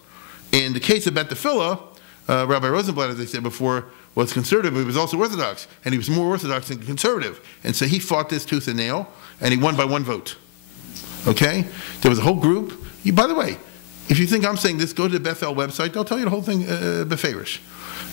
In the case of Bet uh, Rabbi Rosenblatt, as I said before, was conservative, but he was also Orthodox. And he was more Orthodox than conservative. And so he fought this tooth and nail, and he won by one vote. Okay? There was a whole group. You, by the way, if you think I'm saying this, go to the Beth El website. They'll tell you the whole thing uh, beferish.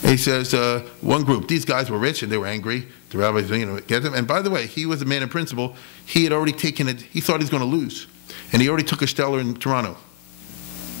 He says, uh, one group, these guys were rich and they were angry. The rabbis, you know, get them. And by the way, he was a man of principle. He had already taken it, he thought he was going to lose. And he already took a stellar in Toronto.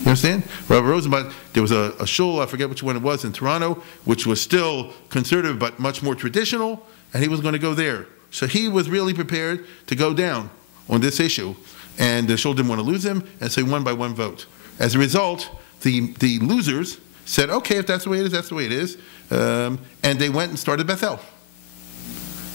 You understand? Rabbi Rosenblatt, there was a, a shul, I forget which one it was, in Toronto, which was still conservative but much more traditional, and he was going to go there. So he was really prepared to go down on this issue. And the shul didn't want to lose him, and so he won by one vote. As a result, the, the losers said, okay, if that's the way it is, that's the way it is. Um, and they went and started Beth El.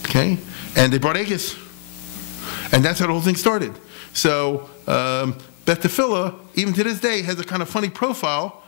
Okay? And they brought Agus. And that's how the whole thing started. So um, Beth Tefillah, even to this day, has a kind of funny profile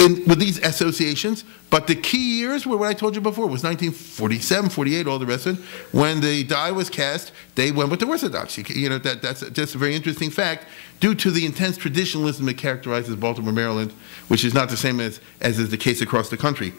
in, with these associations. But the key years were what I told you before was 1947, 48, all the rest of it. When the die was cast, they went with the Orthodox. You, you know that, that's just a very interesting fact due to the intense traditionalism that characterizes Baltimore, Maryland, which is not the same as, as is the case across the country.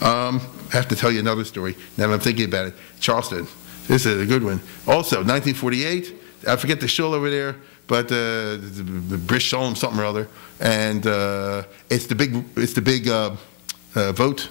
Um, I have to tell you another story now that I'm thinking about it. Charleston, this is a good one. Also, 1948, I forget the shul over there, but uh, Brish Shalom something or other, and uh, it's the big, it's the big uh vote,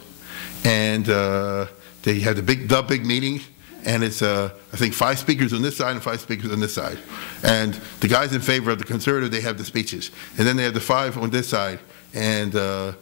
and uh, they had the big, the big meeting, and it's uh, I think five speakers on this side and five speakers on this side, and the guys in favor of the conservative they have the speeches, and then they have the five on this side, and the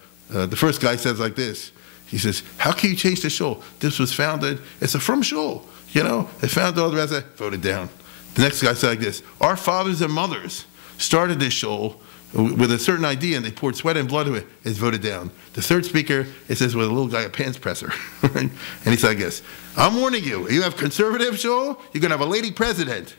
first guy says like this. He says, "How can you change the shul? This was founded. It's a frum shul. You know, they founded all the rest. Of voted down." The next guy said like this: Our fathers and mothers started this shul with a certain idea, and they poured sweat and blood into it. It's voted down. The third speaker, it says, with a little guy, a pants presser, and he said, "I guess I'm warning you. You have conservative shul. You're gonna have a lady president."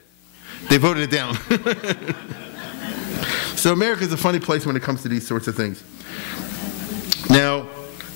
They voted it down. so America is a funny place when it comes to these sorts of things. Now,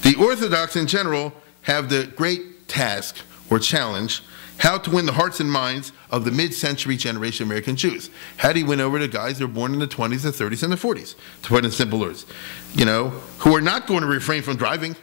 the Orthodox in general have the great task or challenge how to win the hearts and minds of the mid-century generation American Jews. How do you win over the guys who were born in the 20s, the 30s, and the 40s, to put in simple words? You know, who are not going to refrain from driving,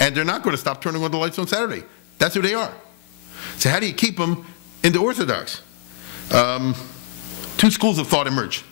and they're not going to stop turning on the lights on Saturday. That's who they are. So how do you keep them in the Orthodox? Um, two schools of thought emerge.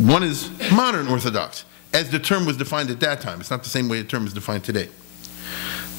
One is modern Orthodox, as the term was defined at that time. It's not the same way the term is defined today.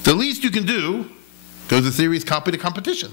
The least you can do because the theory is copy the competition.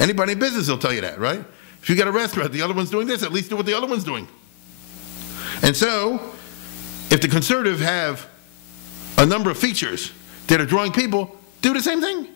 Anybody in business will tell you that, right? If you got a restaurant, the other one's doing this, at least do what the other one's doing. And so, if the conservative have a number of features that are drawing people, do the same thing.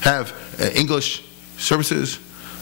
Have uh, English services,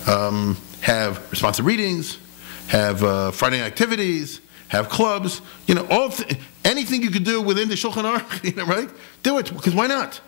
um, have responsive readings, have uh, Friday activities, have clubs, you know, all th anything you could do within the Shulchan Aruch, you know, right? Do it, because why not?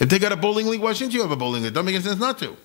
If they got a bowling league, why shouldn't you have a bowling league? It doesn't make sense not to.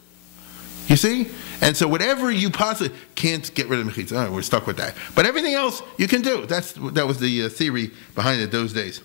You see? And so whatever you possibly can't get rid of mechitza. We're stuck with that. But everything else you can do. That's that was the uh, theory behind it those days.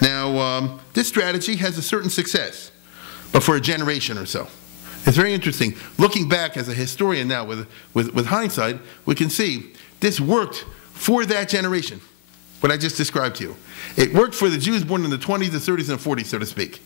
Now um, this strategy has a certain success, but for a generation or so. It's very interesting. Looking back as a historian now with, with, with hindsight, we can see this worked for that generation, what I just described to you. It worked for the Jews born in the 20s, the 30s, and 40s, so to speak.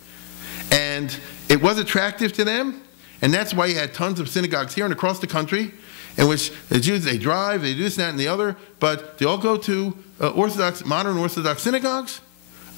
And it was attractive to them, and that's why you had tons of synagogues here and across the country in which the Jews, they drive, they do this, that, and the other, but they all go to uh, Orthodox, modern Orthodox synagogues,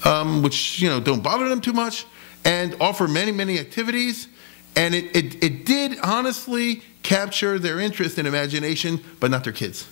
um, which, you know, don't bother them too much, and offer many, many activities. And it, it, it did honestly capture their interest and imagination, but not their kids.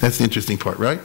That's the interesting part, right?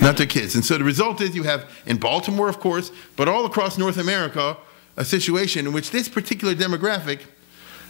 Not their kids. And so the result is you have in Baltimore, of course, but all across North America, a situation in which this particular demographic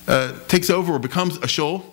uh, takes over or becomes a shul,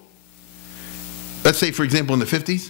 let's say, for example, in the 50s,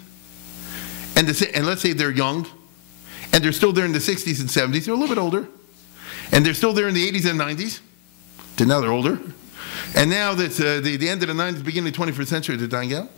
and, the, and let's say they're young, and they're still there in the 60s and 70s, they're a little bit older, and they're still there in the 80s and 90s, to now they're older, and now that uh, the, the end of the 90s, beginning of the 21st century, they're dying out.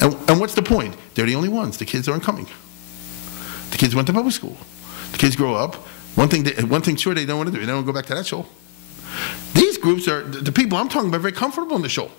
And, and what's the point? They're the only ones. The kids aren't coming. The kids went to public school. The kids grow up, one thing, they, one thing sure they don't want to do, they don't go back to that shul. These groups are, the people I'm talking about, very comfortable in the shul.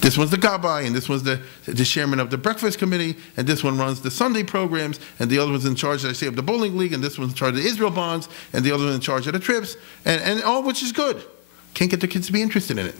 This one's the gabbai, and this one's the, the chairman of the breakfast committee, and this one runs the Sunday programs, and the other one's in charge, I say, of the bowling league, and this one's in charge of the Israel bonds, and the other one's in charge of the trips, and, and all which is good. Can't get the kids to be interested in it.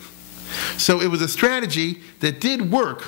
So it was a strategy that did work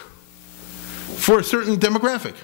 for a certain demographic.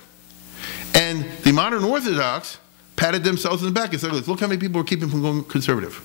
And the modern Orthodox patted themselves in the back and said, look how many people are keeping from going conservative.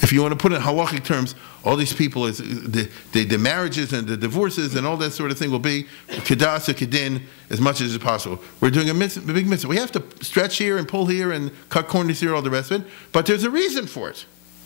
If you want to put it in halachic terms, all these people, is the, the, the, marriages and the divorces and all that sort of thing will be kedas or kedin as much as is possible. We're doing a, miss, a big mitzvah. We have to stretch here and pull here and cut corners here, all the rest of it, but there's a reason for it.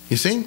You see?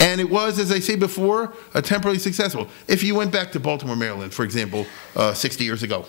And it was, as I say before, a temporarily successful. If you went back to Baltimore, Maryland, for example, uh, 60 years ago,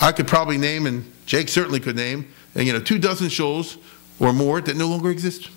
I could probably name, and Jake certainly could name, you know, two dozen shuls or more that no longer exist.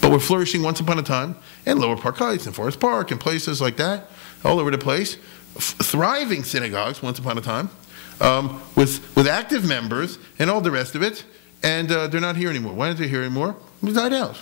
but were flourishing once upon a time in Lower Park Heights and Forest Park and places like that, all over the place. Thriving synagogues once upon a time, um, with, with active members and all the rest of it, and uh, they're not here anymore. Why aren't they here anymore? They died out.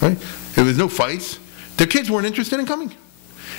Right? There was no fights. Their kids weren't interested in coming.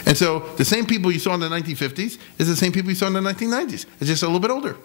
And so the same people you saw in the 1950s is the same people you saw in the 1990s. It's just a little bit older.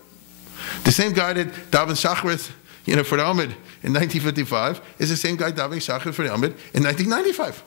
The same guy that davened Shacharis, you know, for the Amud in 1955 is the same guy davening Shacharis for the Amud in 1995.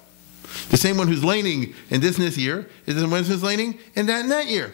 The same one who's laning in this and this year is the one who's laning in that and that year.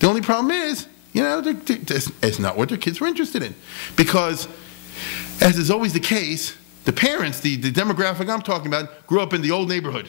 The only problem is, you know, they're, they're, it's not what their kids were interested in. Because, as is always the case, the parents, the, the demographic I'm talking about, grew up in the old neighborhood.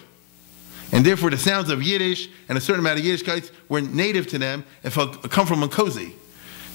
And therefore, the sounds of Yiddish and a certain amount of Yiddishkites were native to them and felt, come from Mankosi.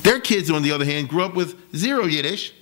Their kids, on the other hand, grew up with zero Yiddish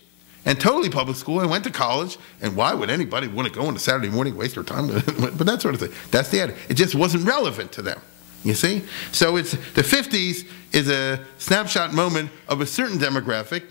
and totally public school and went to college. And why would anybody want to go on a Saturday morning, waste their time? but that sort of thing. That's the end. It just wasn't relevant to them. You see? So it's the 50s is a snapshot moment of a certain demographic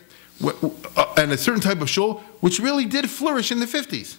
uh, and a certain type of shul which really did flourish in the 50s.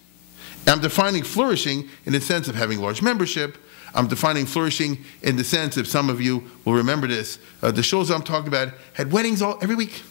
I'm defining flourishing in the sense of having large membership. I'm defining flourishing in the sense, if some of you will remember this, uh, the shuls I'm talking about had weddings all every week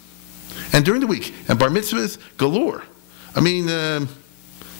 and during the week, and bar mitzvahs galore. I mean, uh,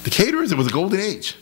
the caterers, it was a golden age.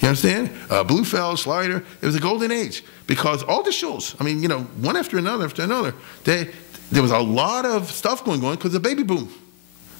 You understand? Uh, Bluefeld, Schleider, it was a golden age because all the shuls, I mean, you know, one after another after another, they, there was a lot of stuff going on because of baby boom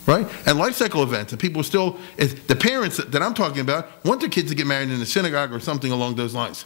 right? And life cycle events. And people still, the parents that I'm talking about want their kids to get married in a synagogue or something along those lines.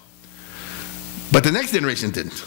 But the next generation didn't.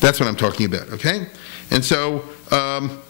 That's what I'm talking about, okay? And so um,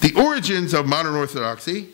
the origins of modern Orthodoxy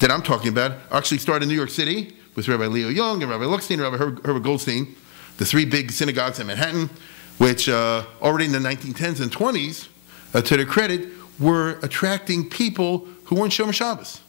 that I'm talking about actually started in New York City with Rabbi Leo Jung and Rabbi Lookstein and Rabbi Herbert Goldstein, the three big synagogues in Manhattan, which uh, already in the 1910s and 20s, uh, to their credit, were attracting people who weren't Shomer Shabbos.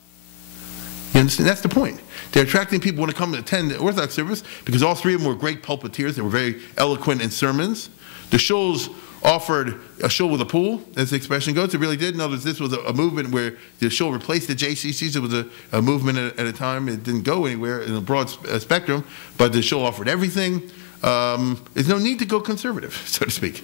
You understand? That's the point. They're attracting people when to come to attend the Orthodox service because all three of them were great pulpiteers. They were very eloquent in sermons. The shuls offered a shul with a pool, as the expression goes. It really did. Words, this was a, a movement where the shul replaced the JCCs. It was a, a movement at, at, a time. It didn't go anywhere in a broad uh, spectrum, but the shul offered everything. Um, there's no need to go conservative, so to speak.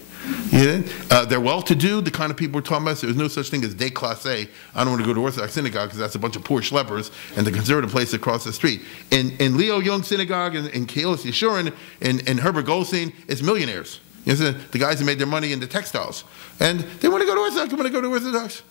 Uh, they're well-to-do, the kind of people we're talking about. So there's no such thing as déclassé. I don't want to go to Orthodox synagogue because that's a bunch of poor schleppers and the conservative place across the street. In, in Leo Jung Synagogue and in Kehillas Yeshurun and, and Herbert Goldstein, it's millionaires. You know, the guys who made their money in the textiles. And they want to go to Orthodox, they want to go to Orthodox.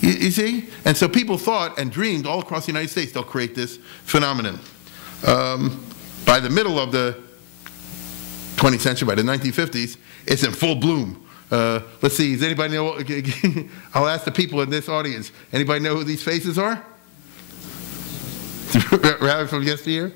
You, you, see? And so people thought and dreamed all across the United States they'll create this phenomenon. Um, by the middle of the 20th century, by the 1950s, it's in full bloom. Uh, let's see, does anybody know? I'll ask the people in this audience. Anybody know who these faces are? Rabbi from yesteryear?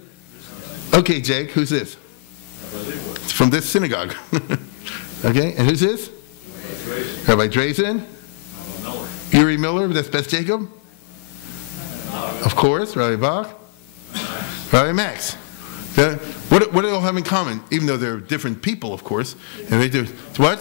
Okay, Jake, who's this? It's from this synagogue. okay, and who's this? Rabbi Drazen? Uri Miller, that's Beth Jacob? Of course, Rabbi Bach? Rabbi Max? What, what do they all have in common? Even though they're different people, of course. And they do, what?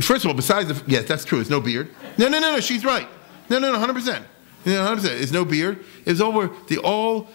First of all, besides the, yes, that's true, it's no beard. No, no, no, no, she's right. No, no, no, 100%. You know, 100%. It's no beard. It's over, they all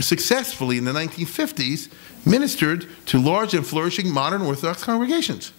successfully in the 1950s ministered to large and flourishing modern Orthodox congregations.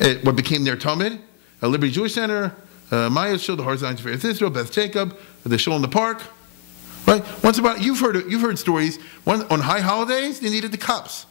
It, what became their Talmud, a Liberty Jewish Center, uh, Maya Shul, the Horizon for Israel, Beth Jacob, the Shul in the Park, Right? Once about you've heard you've heard stories. One, on high holidays, they needed the cops.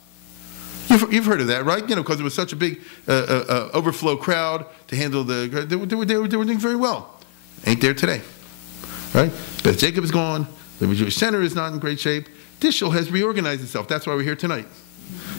You've, you've heard of that, right? You know, because it was such a big uh, uh, uh, overflow crowd to handle the. They were, they, were, they, were, doing very well. Ain't there today, right? Beth Jacob is gone. The Jewish Center is not in great shape. This shul has reorganized itself. That's why we're here tonight,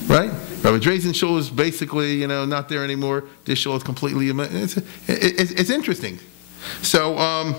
right? Rabbi Drazen shul is basically, you know, not there anymore. This shul is completely. It's, it's, it's interesting. So. Um,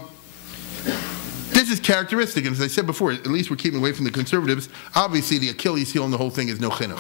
this is characteristic, and as I said before, at least we're keeping away from the conservatives. Obviously, the Achilles heel in the whole thing is no chinuch.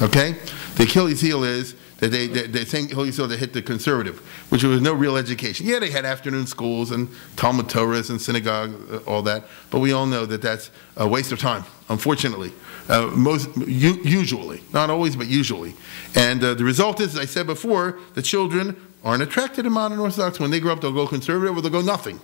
Okay? The Achilles heel is that they, they, they think Achilles heel that hit the conservative, which was no real education. Yeah, they had afternoon schools and Talmud Torahs and synagogue, uh, all that, but we all know that that's a waste of time, unfortunately. Uh, most usually, not always, but usually. And uh, the result is, as I said before, the children aren't attracted to modern Orthodox. When they grow up, they'll go conservative or they'll go nothing.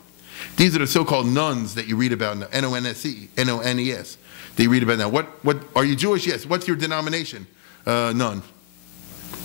These are the so-called nones that you read about the N-O-N-S-E, N-O-N-E-S. you read about now. What, what, are you Jewish? Yes. What's your denomination? Uh, none.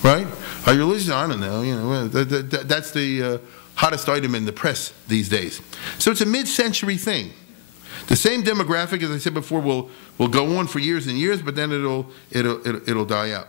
Right? Are you religious? I don't know. You know, that, that, that's the uh, hottest item in the press these days. So it's a mid-century thing. The same demographic, as I said before, will, will go on for years and years, but then it'll, it'll, it'll, it'll die out.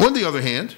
On the other hand,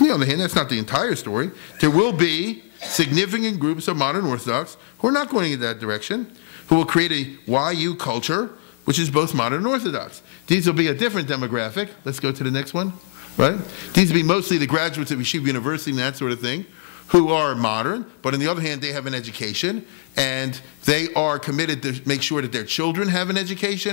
on the other hand, that's not the entire story. There will be significant groups of modern Orthodox who are not going in that direction, who will create a YU culture, which is both modern and Orthodox. These will be a different demographic. Let's go to the next one, right? These will be mostly the graduates of Yeshiva University and that sort of thing, who are modern, but on the other hand, they have an education, and they are committed to make sure that their children have an education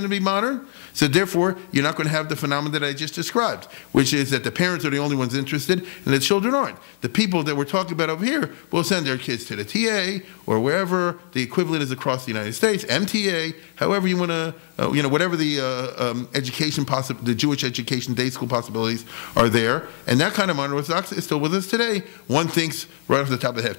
and be modern. So therefore, you're not going to have the phenomenon that I just described, which is that the parents are the only ones interested and the children aren't. The people that we're talking about over here will send their kids to the TA or wherever the equivalent is across the United States, MTA, however you want to, uh, you know, whatever the uh, um, education, possi- the Jewish education day school possibilities are there. And that kind of modern Orthodox is still with us today. One thinks right off the top of the head,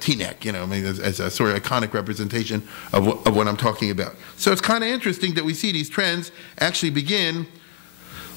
Teaneck, you know, I mean, as, as a sort of iconic representation of, wh- of what I'm talking about. So it's kind of interesting that we see these trends actually begin,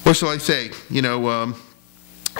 what shall I say, you know, um,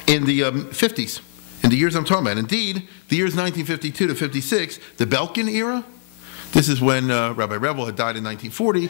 in the um, 50s, in the years I'm talking about. Indeed, the years 1952 to 56, the Belkin era, this is when uh, Rabbi Revel had died in 1940.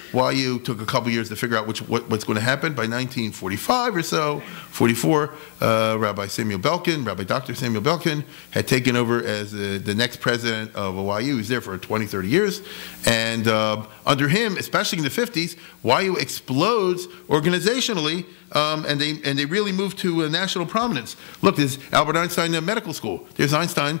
YU took a couple years to figure out which, what, what's going to happen. By 1945 or so, 44, uh, Rabbi Samuel Belkin, Rabbi Dr. Samuel Belkin, had taken over as the, the next president of YU. He was there for 20, 30 years. And uh, under him, especially in the 50s, YU explodes organizationally um, and they and they really moved to uh, national prominence. Look, there's Albert Einstein uh, Medical School. There's Einstein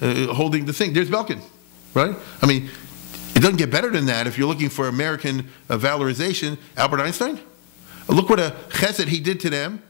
uh, holding the thing. There's Belkin, right? I mean, it doesn't get better than that if you're looking for American uh, valorization. Albert Einstein, look what a chesed he did to them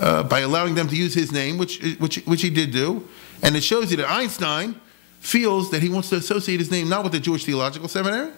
uh, by allowing them to use his name, which which which he did do, and it shows you that Einstein feels that he wants to associate his name not with the Jewish Theological Seminary,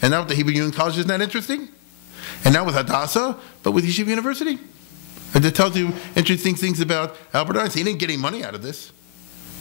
and not with the Hebrew Union College. Isn't that interesting? And not with Hadassah, but with Yeshiva University. And it tells you interesting things about Albert Einstein. He didn't get any money out of this.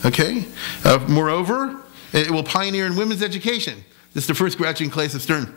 Okay? Uh, moreover, it will pioneer in women's education. This is the first graduating class of Stern.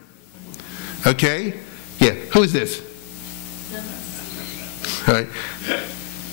Okay? Yeah. Who is this? All right.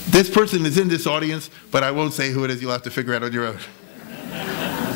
This person is in this audience, but I won't say who it is. You'll have to figure out on your own.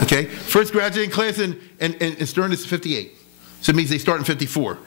Okay? First graduating class in, in, in Stern is 58. So it means they start in 54.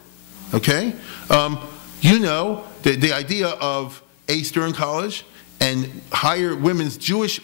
Okay? Um, you know the, the idea of a Stern College and hire women's Jewish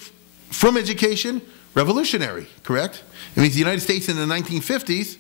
from education, revolutionary, correct? It means the United States in the 1950s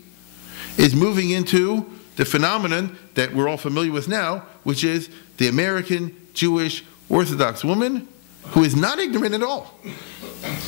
is moving into the phenomenon that we're all familiar with now, which is the American Jewish Orthodox woman who is not ignorant at all.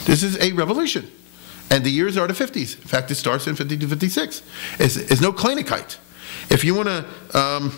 This is a revolution. And the years are the 50s. In fact, it starts in 50 to 56. It's, it's no Kleinigkeit. If you want to, um,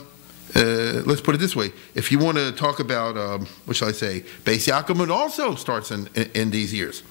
uh, let's put it this way: if you want to talk about, um, what shall I say, Beis Yaakov, also starts in, in, in these years.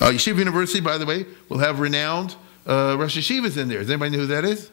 Uh, Yeshiva University, by the way, will have renowned uh, Rosh Yeshivas in there. Does anybody know who that is?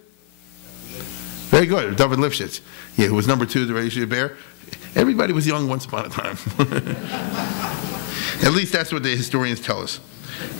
Very good, David Lifshitz. Yeah, who was number two, the Rosh Yeshiva Bear. Everybody was young once upon a time. At least that's what the historians tell us.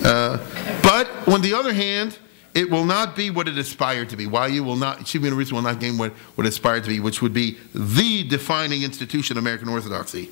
Uh, but on the other hand, it will not be what it aspired to be. YU will not, Yeshiva University will not gain what, what it aspired to be, which would be the defining institution of American Orthodoxy.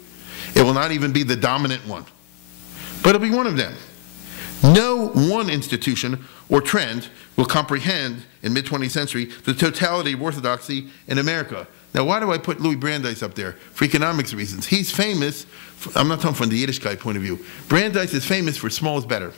It will not even be the dominant one, but it'll be one of them. No one institution or trend will comprehend in mid 20th century the totality of Orthodoxy in America. Now, why do I put Louis Brandeis up there? For economics reasons. He's famous, for, I'm not talking from the Yiddishkeit point of view. Brandeis is famous for small is better.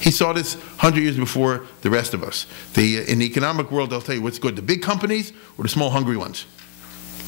He saw this 100 years before the rest of us. The, uh, in the economic world, they'll tell you what's good the big companies or the small, hungry ones.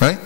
Right?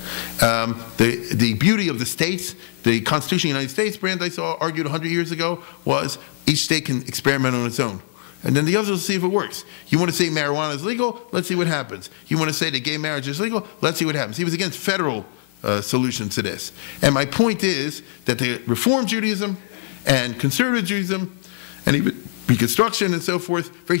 Um, the, the beauty of the states, the Constitution of the United States, Brandeis argued 100 years ago, was each state can experiment on its own. And then the others will see if it works. You want to say marijuana is legal? Let's see what happens. You want to say that gay marriage is legal? Let's see what happens. He was against federal uh, solutions to this. And my point is that the Reform Judaism and Conservative Judaism and even Reconstruction and so forth, very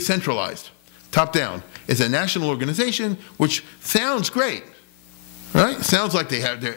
centralized, top down. It's a national organization, which sounds great, right? Sounds like they have their,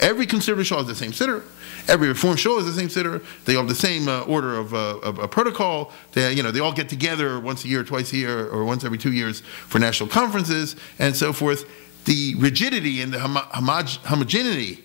every conservative shul has the same siddur, every reform shul has the same siddur, they all have the same uh, order of, uh, of, protocol, they, you know, they all get together once a year, twice a year, or once every two years for national conferences and so forth. the rigidity and the homo- homog- homogeneity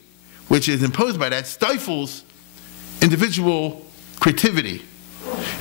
which is imposed by that stifles individual creativity.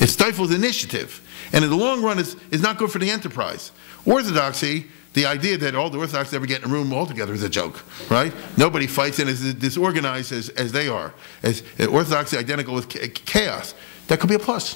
It stifles initiative. And in the long run, is is not good for the enterprise. Orthodoxy, the idea that all the Orthodox ever get in a room all together is a joke, right? Nobody fights and is disorganized as, as they are. As, Orthodoxy identical with chaos. That could be a plus.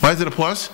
Why is it a plus?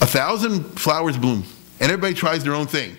A thousand flowers bloom, and everybody tries their own thing.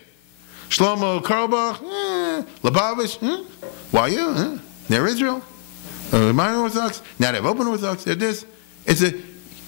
Shlomo Carlebach, eh, Lubavitch, eh, YU? Eh? They're Israel. Uh, minor Orthodox. Now they have open Orthodox. They're this. It's a,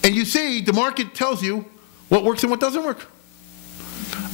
and you see, the market tells you what works and what doesn't work.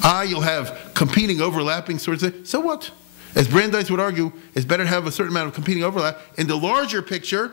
Ah, you'll have competing, overlapping sorts of. So what? As Brandeis would argue, it's better to have a certain amount of competing overlap. In the larger picture,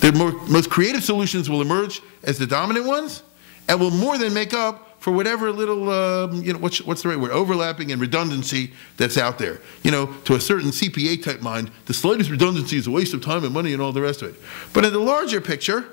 the more, most creative solutions will emerge as the dominant ones, and will more than make up for whatever little, um, you know, what's, what's the right word, overlapping and redundancy that's out there. You know, to a certain CPA type mind, the slightest redundancy is a waste of time and money and all the rest of it. But in the larger picture,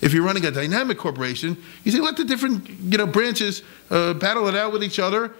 if you're running a dynamic corporation, you say let the different, you know, branches uh, battle it out with each other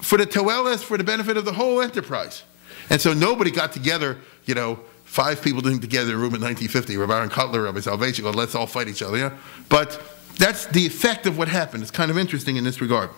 for the toeles, for the benefit of the whole enterprise. And so nobody got together, you know, five people didn't together in a room in 1950, Rabbi Aaron Kotler of Salvation, go, let's all fight each other. Yeah? But that's the effect of what happened. It's kind of interesting in this regard.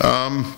Um,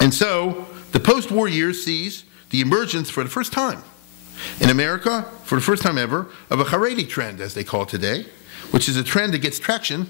and so the post war years sees the emergence for the first time in America, for the first time ever, of a Haredi trend, as they call it today, which is a trend that gets traction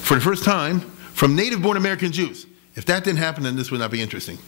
for the first time from native born American Jews. If that didn't happen, then this would not be interesting.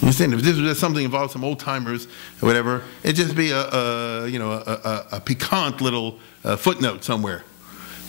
You understand? If this was just something involved some old timers or whatever, it'd just be a, a you know a, a, a piquant little uh, footnote somewhere.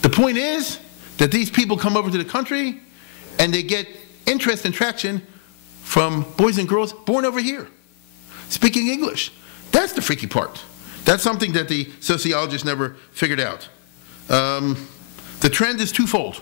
The point is that these people come over to the country and they get interest and traction from boys and girls born over here, speaking English. That's the freaky part. That's something that the sociologists never figured out. Um, the trend is twofold.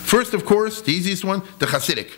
First, of course, the easiest one, the Hasidic.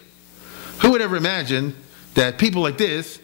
Who would ever imagine that people like this,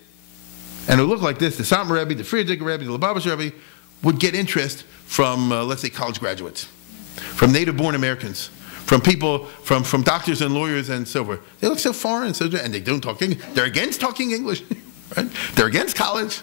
and who look like this, the Satmar Rebbe, the Frierdiker Rebbe, the Lubavitch Rebbe, would get interest from, uh, let's say, college graduates from native born Americans, from people, from, from doctors and lawyers and so forth. They look so foreign, so, and they don't talk English. They're against talking English, right? They're against college.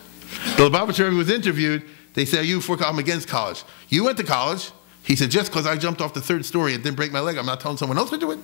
The Lubavitch was interviewed. They said, Are you for I'm against college? You went to college. He said, Just because I jumped off the third story and didn't break my leg, I'm not telling someone else to do it.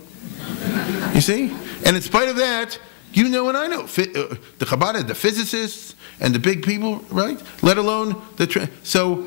You see? And in spite of that, you know and I know. Uh, the Chabad, the physicists, and the big people, right? Let alone the. so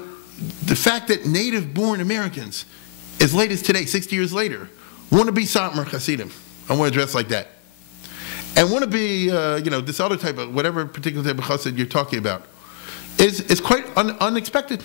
the fact that native born Americans as late as today, 60 years later, want to be Satmar Hasidim. I want to dress like that. And want to be, uh, you know, this other type of, whatever particular type of chassid you're talking about, is, is quite un, unexpected.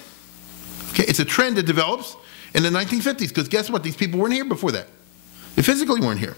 Okay, it's a trend that develops in the 1950s, because guess what? These people weren't here before that. They physically weren't here.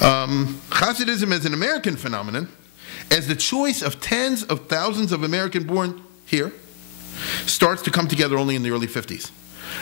Um, Hasidism is an American phenomenon, as the choice of tens of thousands of American born here starts to come together only in the early 50s.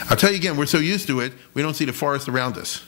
I'll tell you again, we're so used to it, we don't see the forest around us.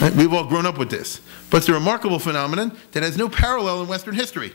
Right? We've all grown up with this. But it's a remarkable phenomenon that has no parallel in Western history.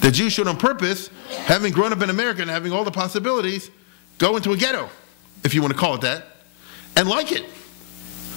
The Jews should, on purpose, having grown up in America and having all the possibilities, go into a ghetto, if you want to call it that, and like it.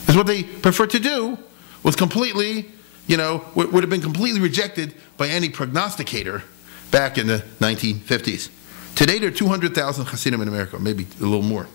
Is what they prefer to do was completely, you know, would have been completely rejected by any prognosticator back in the 1950s. Today, there are 200,000 Hasidim in America, maybe a little more.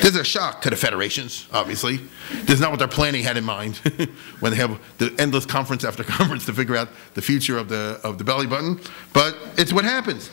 This is a shock to the federations, obviously. This is not what their planning had in mind when they have the endless conference after conference to figure out the future of the, of the belly button. But it's what happens.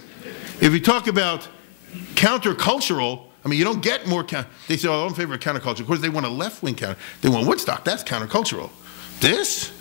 If you talk about countercultural, I mean, you don't get more. They say, oh, I'm in favor of counterculture. Of course, they want a left wing counter. They want Woodstock. That's countercultural. This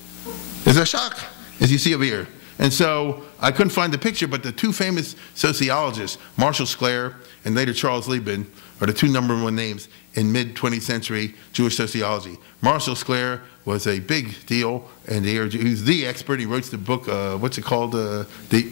is a shock, as you see over here. And so I couldn't find the picture, but the two famous sociologists, Marshall Sklare and later Charles Liebman, are the two number one names in mid 20th century Jewish sociology. Marshall Sklare was a big deal, and he was the expert. He wrote the book, uh, what's it called? Uh, the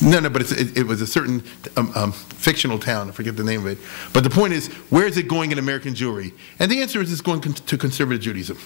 no, no, but it, it, was a certain um, um, fictional town. I forget the name of it. But the point is, where is it going in American Jewry? And the answer is it's going con to conservative Judaism,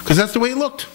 because that's the way it looked.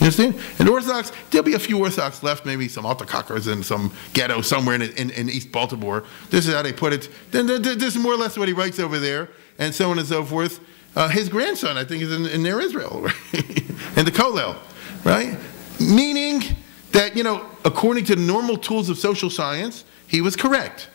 You understand? And Orthodox, there'll be a few Orthodox left, maybe some Altacockers in some ghetto somewhere in, in, in, East Baltimore. This is how they put it. Then this is more or less what he writes over there, and so on and so forth. Uh, his grandson, I think, is in, in Ner Israel, right? in the Kollel, right? Meaning that, you know, according to normal tools of social science, he was correct.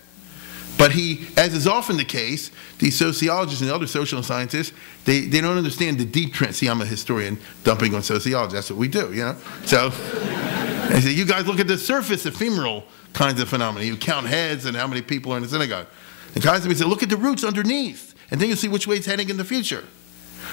But he, as is often the case, these sociologists and other social scientists, they, they don't understand the deep trend. See, I'm a historian dumping on sociology. That's what we do, you know? So I say, you guys look at the surface, ephemeral kinds of phenomena. You count heads and how many people are in the synagogue. And Constantine said, look at the roots underneath, and then you'll see which way it's heading in the future.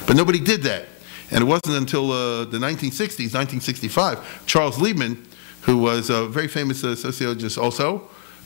But nobody did that. And it wasn't until uh, the 1960s, 1965, Charles Liebman, who was a very famous uh, sociologist also,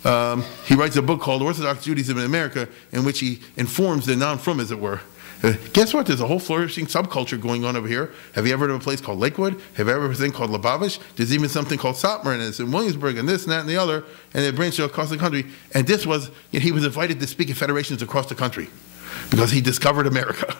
um, he writes a book called Orthodox Judaism in America, in which he informs the non-frum, as it were. Uh, guess what? There's a whole flourishing subculture going on over here. Have you ever heard of a place called Lakewood? Have you ever heard of a thing called Lubavitch? There's even something called Satmar, and it's in Williamsburg, and this and that and the other, and they branch across the country. And this was, you know, he was invited to speak at federations across the country because he discovered America.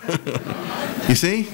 you see?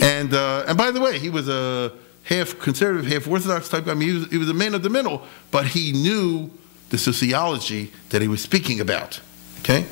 And, uh, and by the way, he was a half conservative, half Orthodox type guy. I mean, he was, he was a man of the middle, but he knew the sociology that he was speaking about. Okay?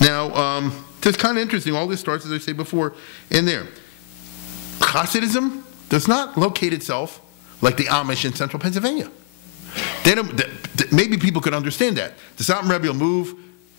Now, um, it's kind of interesting. All this starts, as I say before, in there. Hasidism does not locate itself like the Amish in central Pennsylvania. They don't, th- th- maybe people could understand that. The Satmar Rebbe will move,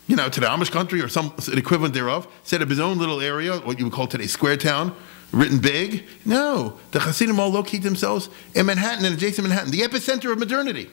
you know, to the Amish country or some equivalent thereof, set up his own little area, what you would call today square town, written big. No, the Hasidim all locate themselves in Manhattan and adjacent Manhattan, the epicenter of modernity.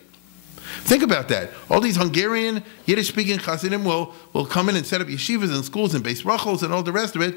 Think about that. All these Hungarian, Yiddish-speaking Hasidim will, will come in and set up yeshivas and schools and Bais Rochels and all the rest of it,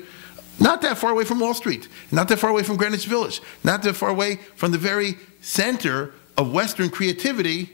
not that far away from Wall Street, not that far away from Greenwich Village, not that far away from the very center of Western creativity,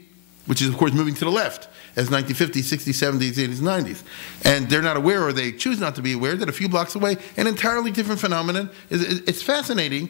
which is, of course, moving to the left as 1950s, 60s, 70s, 80s, 90s. And they're not aware, or they choose not to be aware, that a few blocks away, an entirely different phenomenon. It's fascinating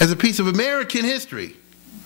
as a piece of American history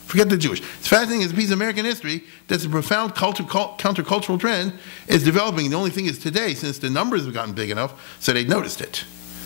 Forget the Jewish. It's fascinating as a piece of American history that's a profound culture, countercultural trend is developing. The only thing is today, since the numbers have gotten big enough, so they noticed it.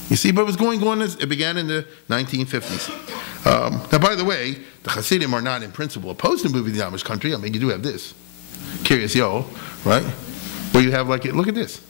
You see, but it was going on, as it began in the 1950s. Um, now, by the way, the Hasidim are not in principle opposed to moving to the Amish country. I mean, you do have this. Kiryas Joel, right? Where you have like, look at this.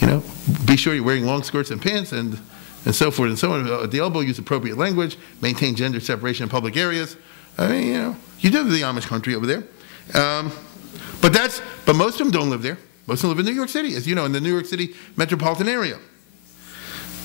You know, be sure you're wearing long skirts and pants and and so forth and so on. At the elbow, use appropriate language, maintain gender separation in public areas. I mean, you know, you do the Amish country over there. Um, but that's, but most of them don't live there. Most of them live in New York City, as you know, in the New York City metropolitan area.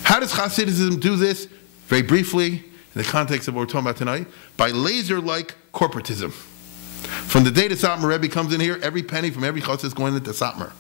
How does Hasidism do this? Very briefly, in the context of what we're talking about tonight, by laser-like corporatism. From the day the Satmar Rebbe comes in here, every penny from every chassid is going into Satmar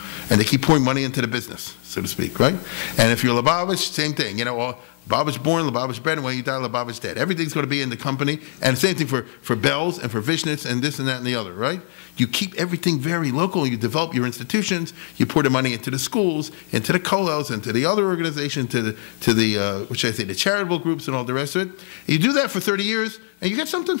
and they keep pouring money into the business, so to speak, right? And if you're Lubavitch, same thing. You know, well, Lubavitch born, Lubavitch bred, and when you die, Lubavitch dead. Everything's going to be in the company, and same thing for, for Belz and for Vishnitz and this and that and the other, right? You keep everything very local. You develop your institutions. You pour the money into the schools, into the kollels, into the other organizations, to the, to the uh, I say, the charitable groups and all the rest of it. You do that for 30 years, and you get something,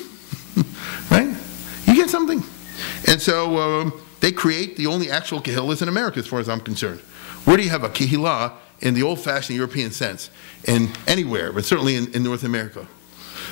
right? You get something. And so, um, they create the only actual kehillas in America, as far as I'm concerned. Where do you have a kehillah in the old-fashioned European sense? In anywhere, but certainly in, in North America.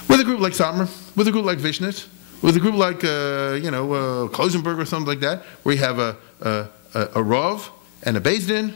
With a group like Satmar, with a group like Vishnitz, with a group like, uh, you know, uh, Klausenburg or something like that, where you have a, a, a, a Rov and a Beis Din,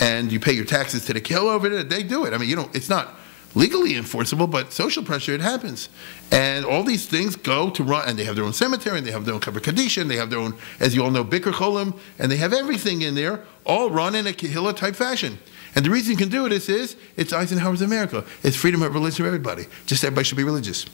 and you pay your taxes to the kill over it, they do it. I mean, you know, it's not legally enforceable, but social pressure, it happens. And all these things go to run, and they have their own cemetery, and they have their own Chevra Kadisha, and they have their own, as you all know, Bikur Cholim, and they have everything in there, all run in a Kehillah type fashion. And the reason you can do this is it's Eisenhower's America. It's freedom of religion for everybody. Just everybody should be religious.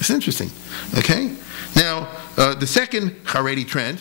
It's interesting. Okay? Now, uh, the second Haredi trend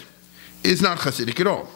is not Hasidic at all.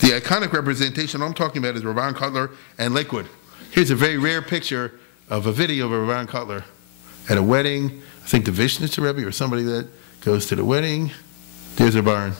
The iconic representation I'm talking about is Rabban Kotler and Lakewood. Here's a very rare picture of a video of Rabban Kotler at a wedding. I think the Vishnitzer Rebbe or somebody that goes to the wedding. There's a barn.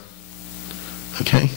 Okay?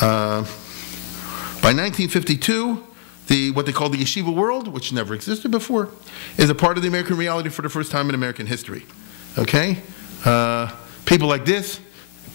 Uh, by 1952, the, what they call the yeshiva world, which never existed before, is a part of the American reality for the first time in American history. Okay? Uh, people like this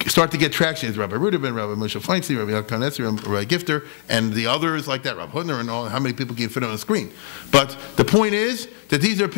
start to get traction as Rabbi Ruderman, Rabbi Moshe Feinstein, Rabbi Elkan Esser, Rabbi Gifter, and the others like that, Rabbi Hutner, and all, how many people can fit on the screen. But the point is that these are,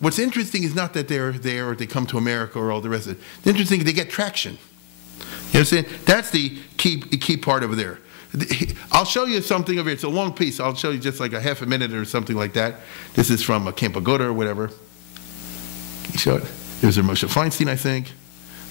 what's interesting is not that they're there or they come to America or all the rest of it. The interesting is they get traction. You understand? That's the key, key part over there. I'll show you something over here. It's a long piece. I'll show you just like a half a minute or something like that. This is from a Camp Aguda or whatever. Can you show it? There's Moshe Feinstein, I think.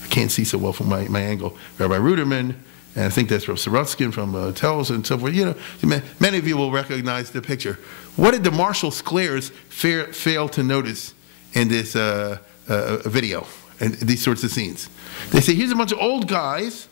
I can't see so well from my, my angle. Rabbi Ruderman, and I think that's Rav Sorotskin from uh, Telz and so forth. You know, many of you will recognize the picture. What did the Marshall Sklares fail, fail to notice in this uh, uh, video and these sorts of scenes? They say, here's a bunch of old guys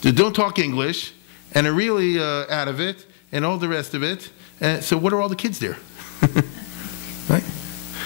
that don't talk English and are really uh, out of it and all the rest of it. Uh, so what are all the kids there? right?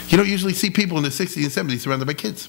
You don't usually see people in the 60s and 70s surrounded by kids.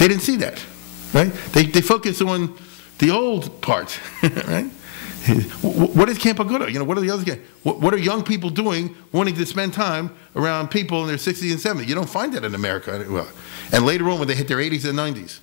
They didn't see that, right? They, they focus on the old part, right? What is Camp Aguda? You know, what are the other what, what are young people doing wanting to spend time around people in their 60s and 70s? You don't find that in America. And later on when they hit their 80s and 90s,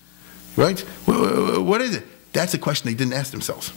right? What is it? That's a question they didn't ask themselves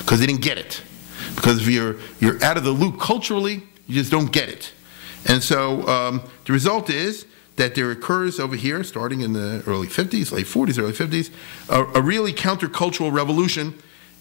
because they didn't get it. Because if you're, you're out of the loop culturally, you just don't get it. And so um, the result is that there occurs over here, starting in the early 50s, late 40s, early 50s, a, a really countercultural revolution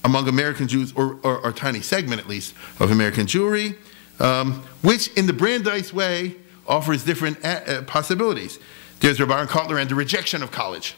among American Jews, or, or, or, a tiny segment at least, of American Jewry, um, which in the Brandeis way offers different uh, possibilities. There's Rabbi Kotler and the rejection of college,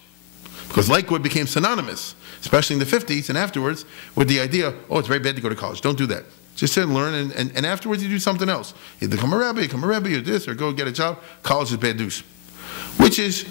because Lakewood became synonymous, especially in the 50s and afterwards, with the idea, oh, it's very bad to go to college. Don't do that. Just sit and learn, and, and, and afterwards you do something else. Either become a rabbi, become a rabbi, or this, or go get a job. College is bad news. Which is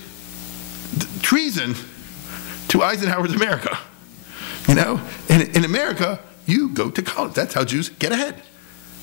treason to Eisenhower's America. You know, in, in America, you go to college. That's how Jews get ahead.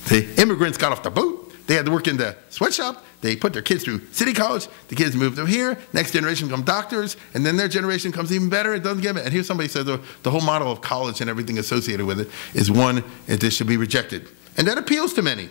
The immigrants got off the boat. They had to work in the sweatshop. They put their kids through city college. The kids moved over here. Next generation become doctors. And then their generation comes even better. It doesn't get it. And here somebody says the, the whole model of college and everything associated with it is one that should be rejected. And that appeals to many.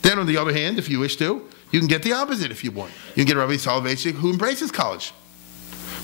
Then on the other hand, if you wish to, you can get the opposite if you want. You can get Rabbi Soloveitchik who embraces college.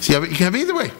So you, you can have either way.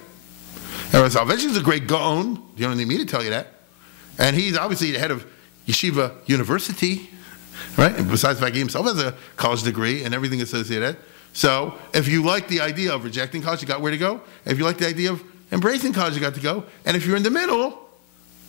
Rabbi Soloveitchik is a great gaon. You don't need me to tell you that. And he's obviously the head of Yeshiva University, right? And besides fact he himself has a college degree and everything associated. So if you like the idea of rejecting college, you got where to go. If you like the idea of embracing college, you got to go. And if you're in the middle,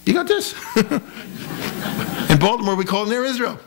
you got this. in Baltimore, we call it Ner Israel.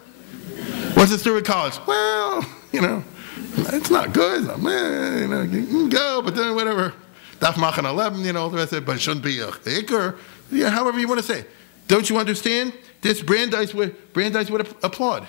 What's the story with college? Well, you know, it's not good. Like, eh, man, you know, you can go, but then whatever. Daf Machan 11, you know, all the rest of it, but it shouldn't be a ikr. Yeah, however you want to say. Don't you understand? This Brandeis would, Brandeis would applaud.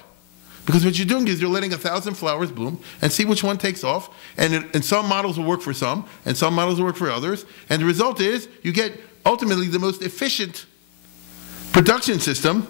Because what you're doing is you're letting a thousand flowers bloom and see which one takes off. And, it, and some models will work for some, and some models will work for others. And the result is you get ultimately the most efficient production system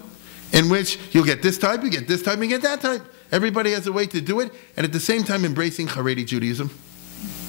in which you'll get this type, you get this type, you get that type. Everybody has a way to do it, and at the same time embracing Haredi Judaism,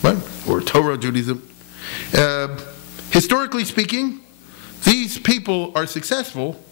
right? Or Torah Judaism. Uh, historically speaking, these people are successful.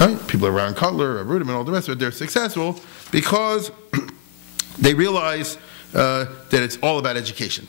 Right? People around Kotler, Ruderman, all the rest of it, they're successful because they realize uh, that it's all about education.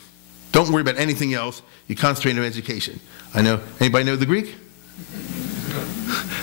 Don't worry about anything else. You concentrate on education. I know. Anybody know the Greek?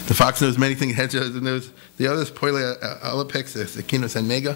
The fox knows many things, hedgehog knows the others, Poile alapex, the kinos and mega,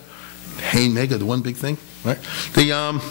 pain mega, the one big thing, right? The, um,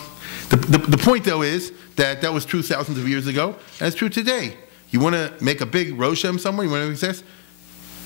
the, the, the point though is that that was true thousands of years ago, and it's true today. You want to make a big Roshem somewhere, you want to success?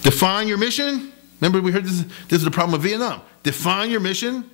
Define your mission. Remember, we heard this, this is the problem of Vietnam. Define your mission.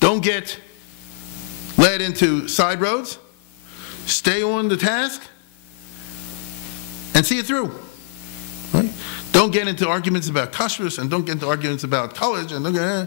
Don't get led into side roads. Stay on the task and see it through. Right? Don't get into arguments about kashrus and don't get into arguments about college and get, eh,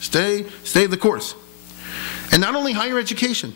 stay, stay the course. And not only higher education.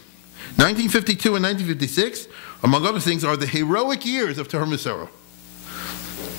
1952 and 1956, among other things, are the heroic years of Masorah.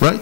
Right?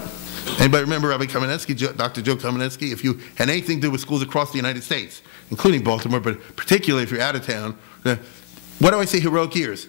Anybody remember Rabbi Kamenetsky, Dr. Joe Kamenetsky? If you had anything to do with schools across the United States, including Baltimore, but particularly if you're out of town, uh, what do I say heroic years?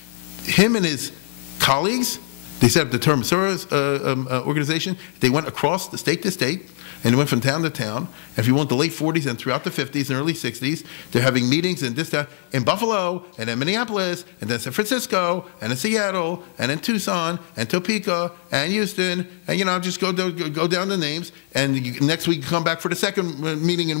Him and his colleagues they set up the Torah Umesorah uh, um, uh, organization. They went across the state to state and they went from town to town. If you want the late 40s and throughout the 50s and early 60s, they're having meetings in this town, in Buffalo and in Minneapolis and then San Francisco and in Seattle and in Tucson and Topeka and Houston and you know just go go, go down the names and you, next week you come back for the second meeting in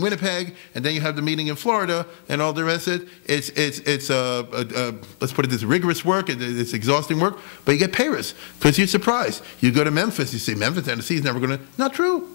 Winnipeg and then you have the meeting in Florida and all the rest of it. It's it's it's uh, uh, uh let's put it this rigorous work. It's exhausting work, but you get payers because you're surprised. You go to Memphis, you say Memphis, Tennessee is never going to. Not true.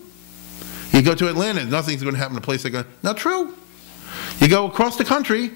You go to Atlanta, nothing's going to happen in a place like that. Not true. You go across the country,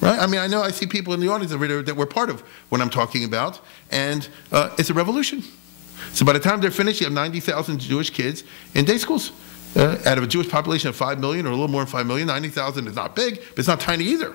right? I mean, I know I see people in the audience that were part of what I'm talking about, and uh, it's a revolution. So by the time they're finished, you have 90,000 Jewish kids in day schools. Uh, out of a Jewish population of 5 million or a little more than 5 million, 90,000 is not big, but it's not tiny either.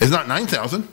It's not 9,000.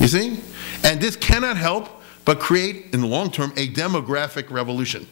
You see? And this cannot help but create, in the long term, a demographic revolution.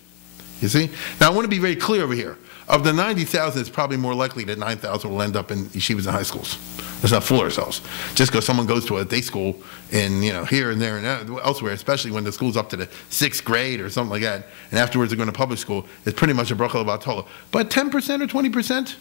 You see? Now, I want to be very clear over here. Of the 90,000, it's probably more likely that 9,000 will end up in yeshivas and high schools. Let's not fool ourselves. Just because someone goes to a day school in, you know, here and there and uh, elsewhere, especially when the school's up to the sixth grade or something like that, and afterwards they're going to public school, it's pretty much a bracha Torah. But 10% or 20%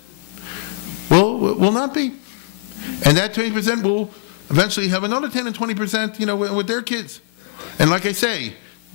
will, will not be. And that 20% will eventually have another 10 and 20%, you know, with, with their kids. And like I say,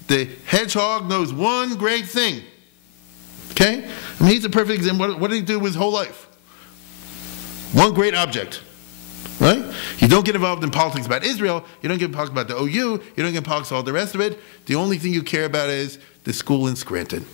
the hedgehog knows one great thing. Okay? I mean, he's a perfect example. What, what did he do with his whole life? One great object. Right? You don't get involved in politics about Israel. You don't get involved about the OU. You don't get involved all the rest of it. The only thing you care about is the school in Scranton.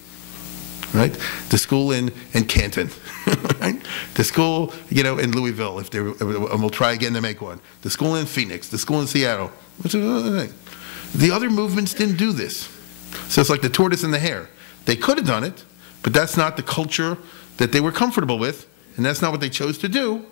Right? The school in, in Canton. right? The school, you know, in Louisville, if they and we'll try again to make one. The school in Phoenix. The school in Seattle. Which is another thing. The other movements didn't do this. So it's like the tortoise and the hare. They could have done it, but that's not the culture that they were comfortable with, and that's not what they chose to do,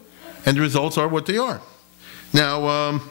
and the results are what they are. Now, um,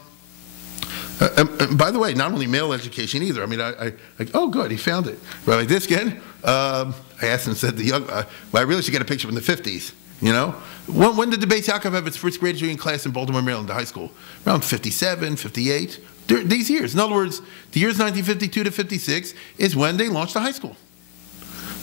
uh, uh, by the way, not only male education either. I mean, I, I oh, good, he found it. Right, like this again, um, I asked him, said the young, uh, well, I really should get a picture from the 50s. You know, when, when did the Beis Yaakov have its first graduating class in Baltimore, Maryland, the high school? Around 57, 58 these years. In other words, the years 1952 to 56 is when they launched the high school.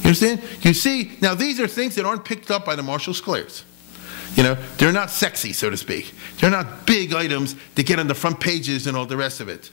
You understand? You see, now these are things that aren't picked up by the Marshall Sklares. You know, they're not sexy, so to speak. They're not big items that get on the front pages and all the rest of it.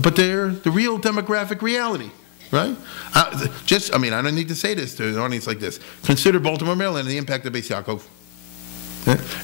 But they're the real demographic reality, right? Uh, just, I mean, I don't need to say this to an audience like this. Consider Baltimore, Maryland, and the impact of Beis Yaakov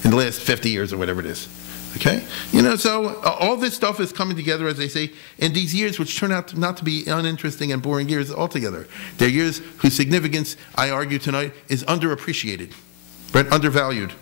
in the last 50 years or whatever it is. Okay? You know, so uh, all this stuff is coming together, as they say, in these years, which turn out not to be uninteresting and boring years altogether. They're years whose significance, I argue tonight, is underappreciated, right? Undervalued.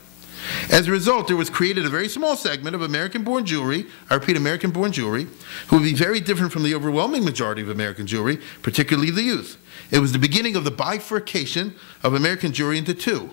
As a result, there was created a very small segment of American born Jewry, I repeat, American born Jewry, who would be very different from the overwhelming majority of American Jewry, particularly the youth. It was the beginning of the bifurcation of American Jewry into two.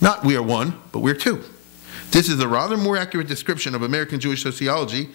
Not we are one, but we're two. This is a rather more accurate description of American Jewish sociology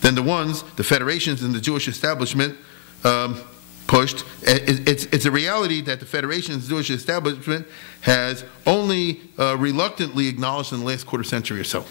than the ones the federations and the Jewish establishment um, pushed. It's, it's, a reality that the federation's Jewish establishment has only uh, reluctantly acknowledged in the last quarter century or so.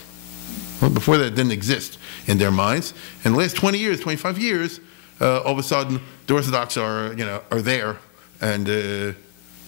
Well, before that, didn't exist in their minds. In the last 20 years, 25 years, uh, all of a sudden, the Orthodox are, you know, are there and uh,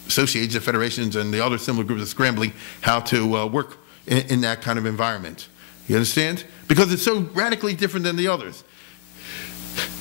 associations, the federations, and the other similar groups are scrambling how to uh, work in, in that kind of environment. You understand? Because it's so radically different than the others.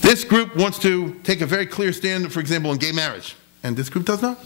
This group wants to take a very clear stand, for example, on gay marriage, and this group does not.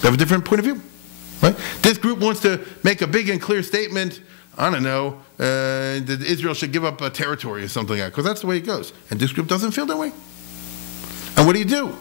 They have a different point of view, right? This group wants to make a big and clear statement. I don't know uh, that Israel should give up a territory or something like that, because that's the way it goes. And this group doesn't feel that way. And what do you do?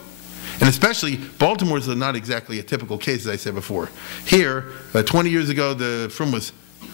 And especially, Baltimore is not exactly a typical case, as I said before. Here, uh, 20 years ago, the frum was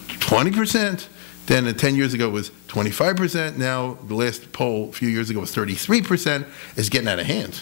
20%. Then uh, 10 years ago was 25%. Now, the last poll a few years ago was 33%. It's getting out of hand.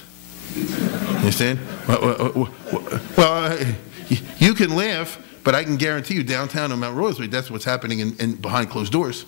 You understand? Well, well uh, you can laugh, but I can guarantee you downtown on Mount Royal that's what's happening in, in, behind closed doors.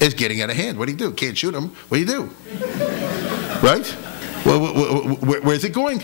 It's getting out of hand. What do you do? Can't shoot them. What do you do? Right? Well, where's it going?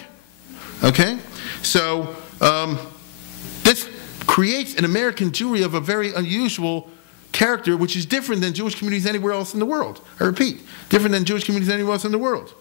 Okay? So um, this creates an American Jewry of a very unusual character, which is different than Jewish communities anywhere else in the world. I repeat, different than Jewish communities anywhere else in the world.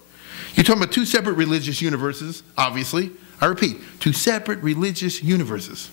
You're talking about two separate religious universes, obviously. I repeat, two separate religious universes.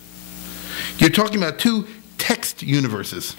You're talking about two text universes.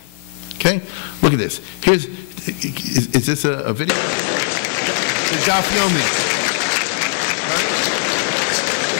Okay? Look at this. Here's, is, is this a, a video? The Daf.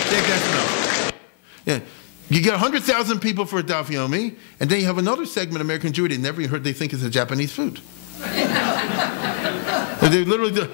That Yeah. You get 100,000 people for a daf and then you have another segment, of American Jewry, they never heard they think it's a Japanese food. they literally do,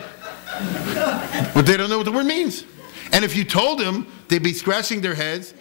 but they don't know what the word means. And if you told them, they'd be scratching their heads.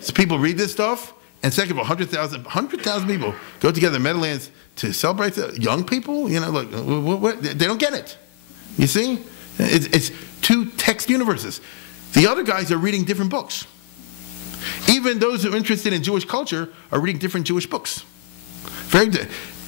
So people read this stuff, And second of all, 100,000 100,000 people go together in Meadowlands to celebrate the young people. You know, like what, what, they don't get it. You see, it's, it's two text universes. The other guys are reading different books. Even those who are interested in Jewish culture are reading different Jewish books. Very,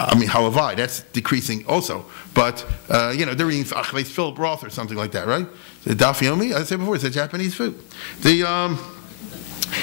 I mean, Halavai, that's decreasing also. But, uh, you know, they're reading Achleis Philip Roth or something like that, right? The Daf Yomi, I said before, it's a Japanese food. The, um,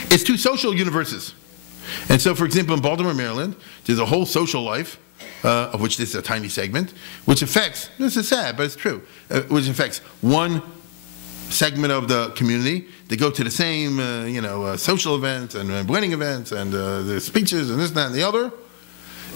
it's two social universes. And so, for example, in Baltimore, Maryland, there's a whole social life, uh, of which this is a tiny segment, which affects, this is sad, but it's true, uh, which affects one segment of the community. They go to the same, uh, you know, uh, social events and uh, wedding events and uh, the speeches and this, that, and the other.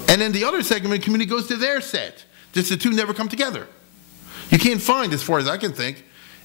And then the other segment of the community goes to their set. Just the two never come together. You can't find, as far as I can think,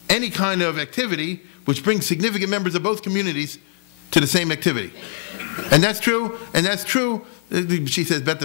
any kind of activity which brings significant members of both communities to the same activity. And that's true, and that's true, uh, she says, Bet.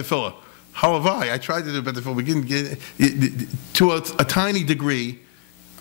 How have I? I tried to do Bet. We didn't get, to a, a tiny degree,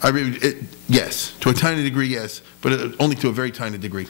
I mean, it, yes, to a tiny degree, yes, but uh, only to a very tiny degree.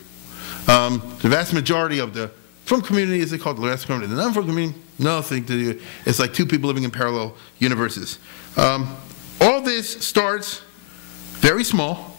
Um, the vast majority of the frum community, call it, the vast community, the non-frum community, nothing to do. It's like two people living in parallel universes. Um, all this starts very small.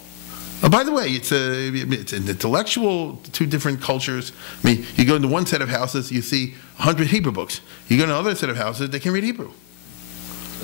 Oh, by the way, it's a it's an intellectual two different cultures. I mean, you go into one set of houses, you see 100 Hebrew books. You go to another set of houses, they can read Hebrew.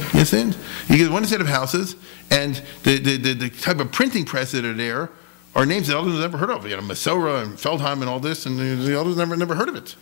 You understand? You get one set of houses, and the, the, the, the type of printing press that are there are names that have never heard of. You know, Mesorah and Feldheim and all this, and the, others never never heard of it.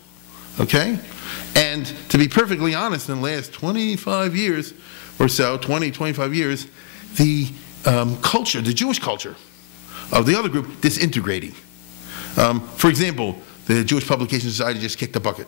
Okay? And to be perfectly honest, in the last 25 years or so, 20, 25 years, the um, culture, the Jewish culture of the other group, disintegrating. Um, for example, the Jewish Publication Society just kicked the bucket.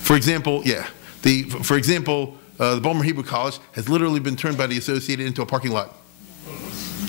For example, yeah, the, for example, uh, the Baltimore Hebrew College has literally been turned by the Associated into a parking lot.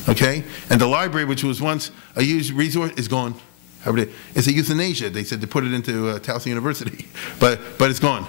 Okay? And the library, which was once a used resource, is gone. How would it- It's a euthanasia. They said to put it into uh, Towson University, but, but it's gone.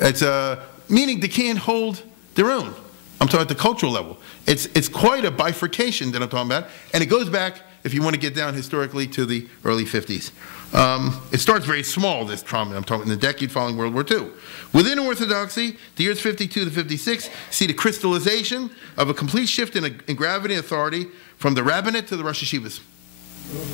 It's, uh, meaning they can't hold their own. I'm talking at the cultural level. It's, it's quite a bifurcation that I'm talking about, and it goes back, if you want to get down historically, to the early 50s. Um, it starts very small, this trauma. I'm talking in the decade following World War II. Within Orthodoxy, the years 52 to 56 see the crystallization of a complete shift in, in gravity and authority from the rabbinate to the Rosh Yeshivas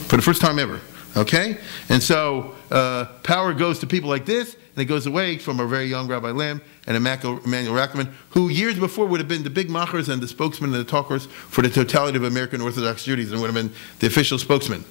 for the first time ever. Okay? And so uh, power goes to people like this, and it goes away from a very young Rabbi Lamm and Emanuel Rackman, who years before would have been the big machers and the spokesman and the talkers for the totality of American Orthodox Judaism, and would have been the official spokesman.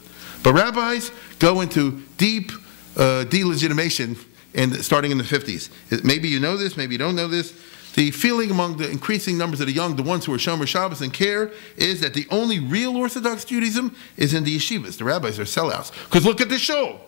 But rabbis go into deep uh, delegitimation in, starting in the 50s. It- Maybe you know this, maybe you don't know this. The feeling among the increasing numbers of the young, the ones who are Shomer Shabbos and care, is that the only real Orthodox Judaism is in the yeshivas. The rabbis are sellouts. Because look at the shul.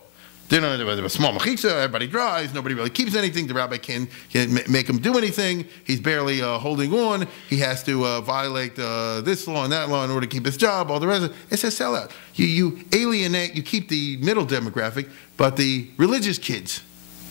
They don't a small mechitza, everybody drives, nobody really keeps anything. The rabbi can't, can't make him do anything. He's barely uh, holding on. He has to uh, violate uh, this law and that law in order to keep his job, all the rest of it. It's a sellout. You, you alienate, you keep the middle demographic, but the religious kids,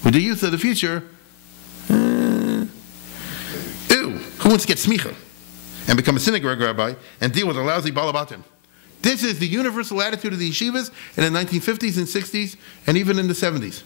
with the youth of the future, uh, Ew, who wants to get smicha and become a synagogue rabbi and deal with a lousy balabatim? This is the universal attitude of the yeshivas in the 1950s and 60s and even in the 70s.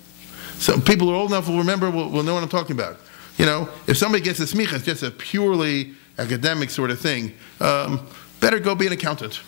So people who are old enough will remember, will, will know what I'm talking about. You know, if somebody gets a smicha, it's just a purely academic sort of thing. Um, better go be an accountant.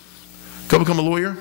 Go become a lawyer.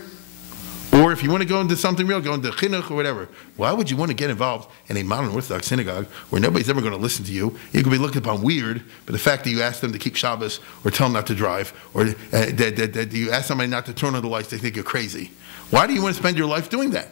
Or if you want to go into something real, go into chinuch or whatever. Why would you want to get involved in a modern Orthodox synagogue where nobody's ever going to listen to you? You could be looked upon weird, but the fact that you ask them to keep Shabbos or tell them not to drive, or uh, that, that, that you ask somebody not to turn on the lights, they think you're crazy. Why do you want to spend your life doing that?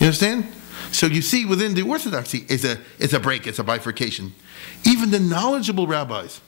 You understand? So you see, within the Orthodoxy, it's a, it's a break, it's a bifurcation. Even the knowledgeable rabbis,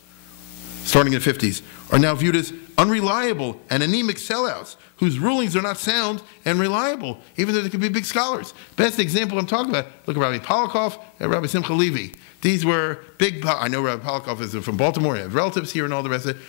starting in the 50s, are now viewed as unreliable and anemic sellouts whose rulings are not sound and reliable, even though they could be big scholars. Best example I'm talking about, look at Rabbi Polakov and Rabbi Simcha Levy. These were big, I know Rabbi Polakov is from Baltimore, I have relatives here and all the rest of it.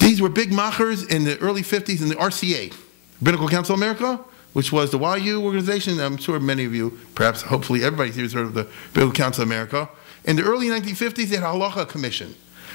These were big machers in the early 50s in the RCA, Rabbinical Council of America, which was the YU organization. I'm sure many of you, perhaps hopefully everybody here has heard of the Rabbinical Council of America. In the early 1950s, they had a halacha commission.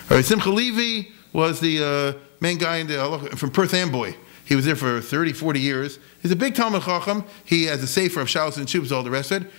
Rabbi Simcha Levy was the uh, main guy in the from Perth Amboy. He was there for 30, 40 years. He's a big Talmud Chacham. He has a sefer of Shalos and Shubs, all the rest of it.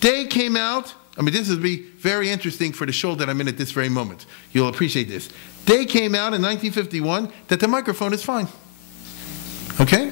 They came out, I mean, this would be very interesting for the shul that I'm in at this very moment. You'll appreciate this. They came out in 1951 that the microphone is fine. Okay?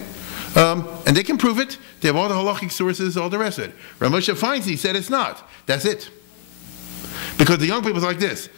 Um, and they can prove it. They have all the halachic sources, all the rest of it. Moshe Feinstein said it's not. That's it. Because the young people's like this.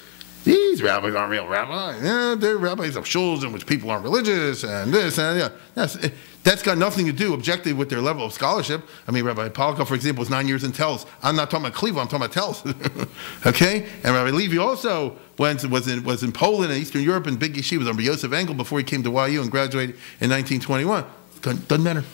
These rabbis aren't real rabbis. Yeah, they're rabbis of shuls in which people aren't religious and this and yeah. That's, that's got nothing to do objectively with their level of scholarship. I mean, Rabbi Polakov, for example, was nine years in Telz. I'm not talking about Cleveland, I'm talking about Telz. okay? And Rabbi Levy also went, was, in, was in Poland and Eastern Europe and big yeshivas under Yosef Engel before he came to YU and graduated in 1921. Doesn't matter.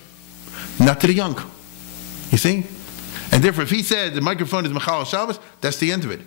Not to the young. You see? And therefore, if he said the microphone is Machal Shabbos, that's the end of it.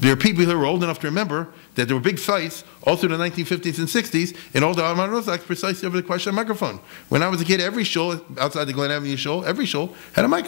There are people who are old enough to remember that there were big fights all through the 1950s and 60s in all the Orthodox precisely over the question of microphone. When I was a kid, every shul outside the Glen Avenue shul, every shul had a mic,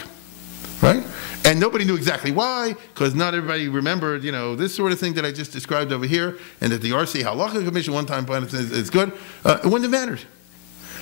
right? And nobody knew exactly why, because not everybody remembered, you know, this sort of thing that I just described over here, and that the RC Halacha Commission one time pointed is, is good. Uh, it wouldn't have mattered.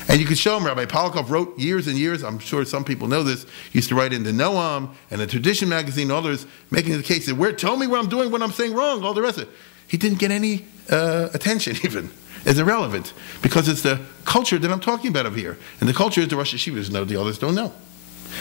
And you can show them, Rabbi Polakov wrote years and years, I'm sure some people know this, used to write in the Noam and the Tradition magazine others, making the case that, where, tell me what I'm doing, what I'm saying wrong, all the rest of it. He didn't get any uh, attention even. It's irrelevant because it's the culture that I'm talking about over here. And the culture is the Rosh Yeshivas know, the others don't know.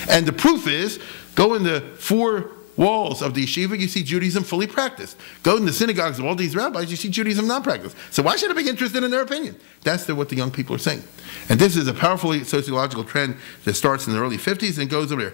And the proof is, go in the four walls of the yeshiva, you see Judaism fully practiced. Go in the synagogues of all these rabbis, you see Judaism not practiced. So why should I be interested in their opinion? That's the, what the young people are saying. And this is a powerful sociological trend that starts in the early 50s and goes over there.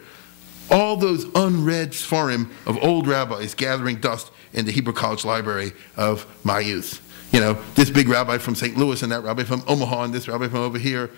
All those unread sfarim of old rabbis gathering dust in the Hebrew College Library of my youth. You know, this big rabbi from St. Louis and that rabbi from Omaha and this rabbi from over here.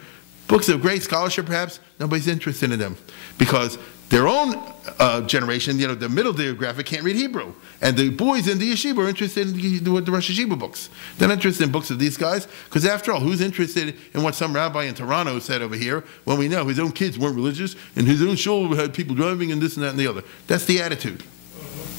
Books of great scholarship, perhaps, nobody's interested in them because their own uh, generation, you know, the middle demographic can't read Hebrew. And the boys in the yeshiva are interested in the, the Rosh books. They're not interested in books of these guys, because after all, who's interested in what some rabbi in Toronto said over here when we know his own kids weren't religious and his own shul had people driving and this and that and the other? That's the attitude,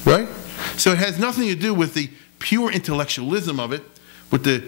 right? So it has nothing to do with the pure intellectualism of it, with the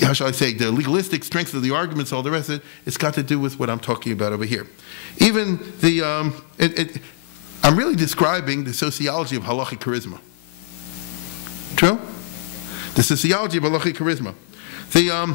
how shall I say, the legalistic strength of the arguments, all the rest of it, it's got to do with what I'm talking about over here. Even the, um, it, it, I'm really describing the sociology of halachic charisma. True? The sociology of halachic charisma. The um,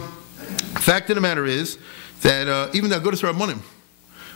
fact of the matter is that uh, even the Agudas Rabbanim,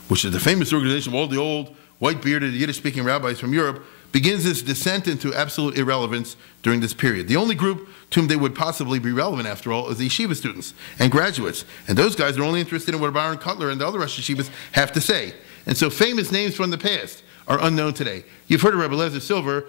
which is the famous organization of all the old white-bearded Yiddish-speaking rabbis from Europe, begins its descent into absolute irrelevance during this period. The only group to whom they would possibly be relevant, after all, is the yeshiva students and graduates. And those guys are only interested in what Baron Kotler and the other Rosh Yeshivas have to say. And so famous names from the past are unknown today. You've heard of Rabbi Lezer Silver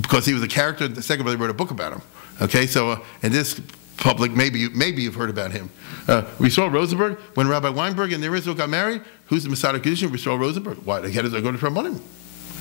because he was a character. The second brother wrote a book about him. Okay, so uh, in this public, maybe you, maybe you've heard about him. Uh, saw Rosenberg when Rabbi Weinberg and the Rizzo got married. Who's the Masada We saw Rosenberg. Why? They had go to Trumbull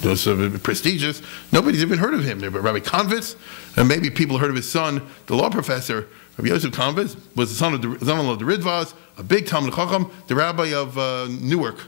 those are prestigious. Nobody's even heard of him. But Rabbi Konvitz, and maybe people heard of his son, the law professor, Rabbi Yosef Konvitz, was the son of the son of the Ridvaz, a big Talmud Chacham, the rabbi of uh, Newark.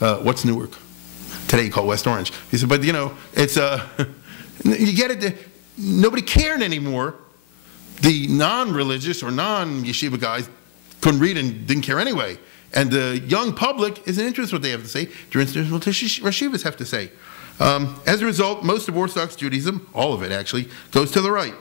Uh, what's Newark? Today you call West Orange. He said, but you know, it's uh, you get it. Nobody cared anymore. The non-religious or non-yeshiva guys couldn't read and didn't care anyway. And the young public isn't interested in what they have to say. They're interested in what the yeshivas have to say. Um, as a result, most of Orthodox Judaism, all of it actually, goes to the right.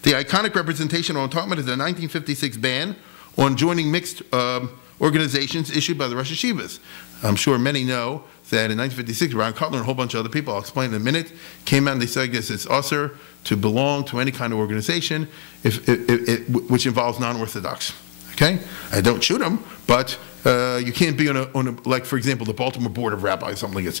The iconic representation on about is the 1956 ban on joining mixed um, organizations issued by the Rosh Yeshivas. I'm sure many know that in 1956, Ron Kotler and a whole bunch of other people, I'll explain in a minute, came out and they said this it's assur to belong to any kind of organization if, if, if, which involves non-Orthodox. Okay? I don't shoot them, but uh, you can't be on a, on a, like, for example, the Baltimore Board of Rabbis, something like this.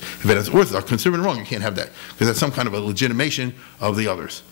If it has Orthodox, conservative, wrong, you can't have that because that's some kind of a legitimation of the others.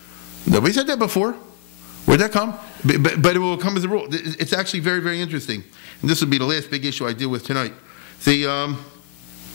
Nobody said that before. Where'd that come? But, but, but, it will come as a rule. It's actually very, very interesting. And this will be the last big issue I deal with tonight. The, um,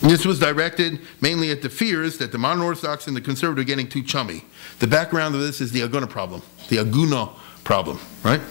this was directed mainly at the fears that the modern Orthodox and the conservative are getting too chummy. The background of this is the Aguna problem, the Aguna problem, right?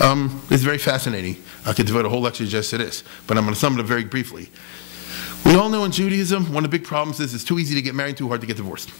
Um, it's very fascinating. I could devote a whole lecture just to this, but I'm going to sum it up very briefly. We all know in Judaism, one of the big problems is it's too easy to get married, too hard to get divorced.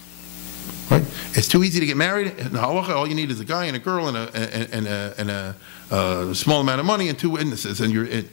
Right? It's too easy to get married. In halacha, all you need is a guy and a girl and a, and a, and a, small amount of money and two witnesses, and you're in.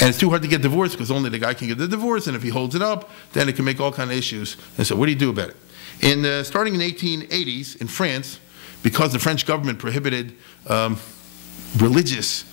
And it's too hard to get divorced because only the guy can get the divorce, and if he holds it up, then it can make all kind of issues. And so, what do you do about it? In, uh, starting in the 1880s in France, because the French government prohibited um, religious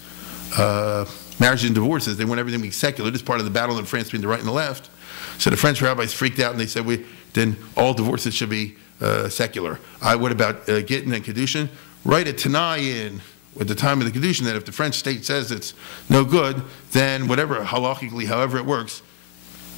uh, marriages and divorces, they want everything to be secular. This is part of the battle in France between the right and the left. So the French rabbis freaked out and they said, we, then all divorces should be uh, secular. I, what about uh, Gittin and Kedushin? Write a Tanai in at the time of the Kedushin that if the French state says it's no good, then whatever, halachically, however it works,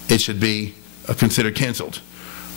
it should be uh, considered canceled.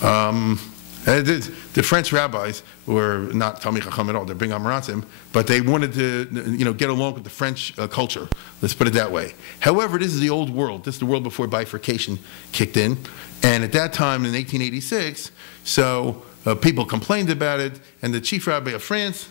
Um, the, the French rabbis were not Talmid Chacham at all; they're big Amoratzim, but they wanted to, you know, get along with the French uh, culture. Let's put it that way. However, this is the old world. This is the world before bifurcation kicked in, and at that time in 1886, so uh, people complained about it, and the chief rabbi of France,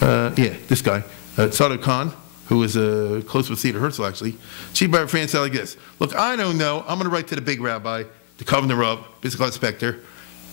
uh, yeah, this guy, uh, Kahn, who was uh, close with Theodor Herzl actually, chief rabbi of France said like this: Look, I don't know. I'm going to write to the big rabbi, the Kovner of Basic Inspector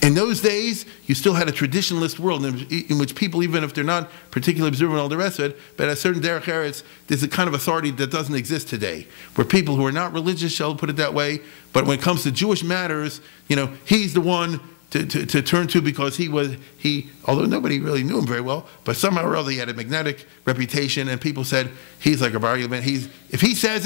in those days, you still had a traditionalist world in, in, which people, even if they're not particularly observant all the rest of it, but at a certain derech eretz, there's a kind of authority that doesn't exist today, where people who are not religious, shall put it that way, but when it comes to Jewish matters, you know, he's the one to, to, to, turn to because he was, he, although nobody really knew him very well, but somehow or other he had a magnetic reputation, and people said, he's like a bar. He's, if he says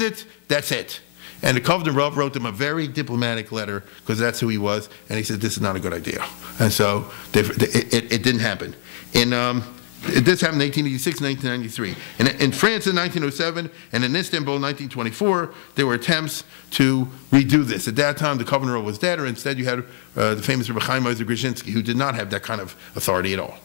it, that's it. And the Kovner Rav wrote them a very diplomatic letter because that's who he was, and he said this is not a good idea. And so they, it, it, it, didn't happen. In um, this happened in 1886, 1993. In, in France in 1907 and in Istanbul in 1924, there were attempts to redo this. At that time, the Kovner was dead, or instead you had uh, the famous Rebbe Chaim Grodzinski, who did not have that kind of authority at all.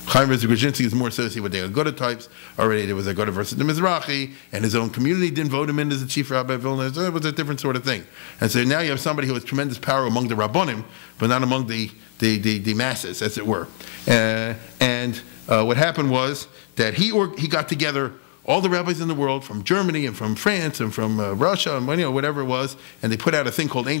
Chaim Ozer is more associated with the Aguda types. Already there was Aguda versus the Mizrahi, and his own community didn't vote him in as the chief rabbi of Vilna. So it was a different sort of thing. And so now you have somebody who has tremendous power among the Rabbonim, but not among the, the, the, the masses, as it were. Uh, and uh, what happened was that he, or, he got together all the rabbis in the world from Germany and from France and from uh, Russia and you know, whatever it was, and they put out a thing called Ein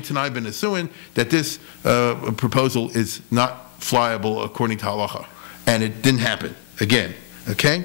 Tanai Ben that this uh, proposal is not flyable according to halacha and it didn't happen again. Okay?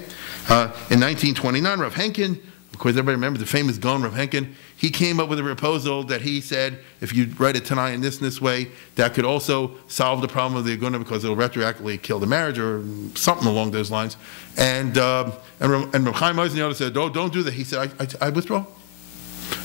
Uh, in 1929, Rav Henkin, of course, everybody remembers the famous Gaon Rav Henkin, he came up with a proposal that he said, if you write it tonight in this and this way, that could also solve the problem of the Aguna because it'll retroactively kill the marriage or something along those lines. And, uh, and, and Rav Chaim Eisenhower said, don't, don't do that. He said, I, I, I withdraw.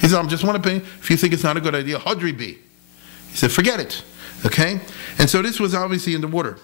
He said, "I'm just want to. If you think it's not a good idea, Hadri be. He said, forget it. Okay? And so this was obviously in the water.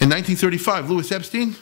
In 1935, Louis Epstein,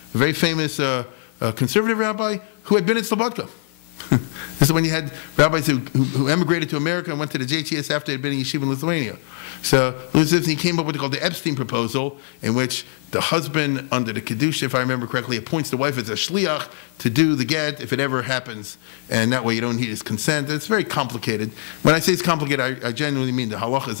a very famous uh, uh, conservative rabbi who had been in Slobodka. this is when you had rabbis who, who, who, emigrated to America and went to the JTS after they had been in yeshiva in Lithuania. So Epstein came up with what's called the Epstein proposal, in which the husband, under the Kedusha, if I remember correctly, appoints the wife as a shliach to do the get if it ever happens, and that way you don't need his consent. It's very complicated. When I say it's complicated, I, I genuinely mean the halachas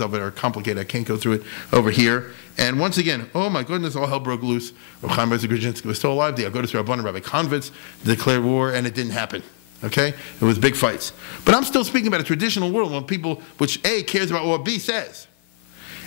of it are complicated. I can't go through it over here. And once again, oh my goodness, all hell broke loose. Chaim Grodzinski was still alive. The Agudas Rabbanim, Rabbi Konvitz declared war, and it didn't happen. Okay? It was big fights. But I'm still speaking about a traditional world when people, which A, cares about what B says.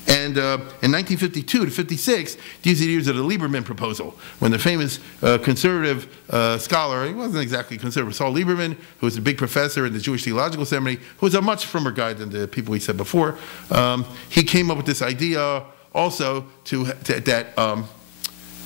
And uh, in 1952 to 56, these are the years of the Lieberman proposal, when the famous uh, conservative uh, scholar, he wasn't exactly conservative, Saul Lieberman, who was a big professor in the Jewish Theological Seminary, who was a much firmer guy than the people we said before, um, he came up with this idea also to, to that um,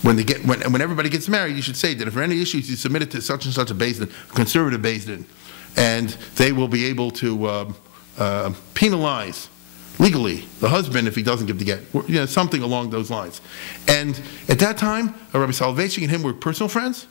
when they get when, when everybody gets married, you should say that if there are any issues, you submit it to such and such a Beis Din, conservative Beis Din, and they will be able to um, uh, penalize legally the husband if he doesn't give the get, you know, something along those lines. And at that time, Rabbi Soloveitchik and him were personal friends.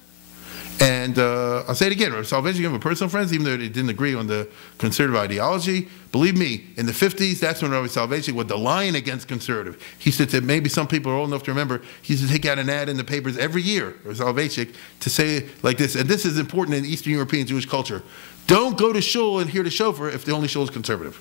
And uh, I'll say it again, Rabbi Soloveitchik and him were personal friends, even though they didn't agree on the conservative ideology. Believe me, in the 50s, that's when Rabbi Soloveitchik was the lion against conservative. He said that maybe some people are old enough to remember, he used to take out an ad in the papers every year, Rabbi Soloveitchik, to say like this, and this is important in Eastern European Jewish culture. Don't go to shul and hear the shofar if the only shul is conservative.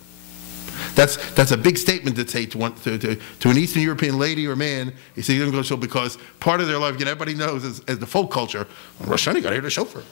That's, that's a big statement to say to, one, to, to, to an Eastern European lady or man. You say you don't go to shul because part of their life, know, everybody knows as, as the folk culture, Rosh Hashanah, got to hear the shofar,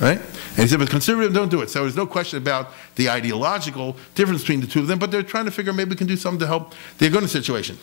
right? And he said, but conservative don't do it. So there's no question about the ideological difference between the two of them, but they're trying to figure maybe we can do something to help the Aguna situation.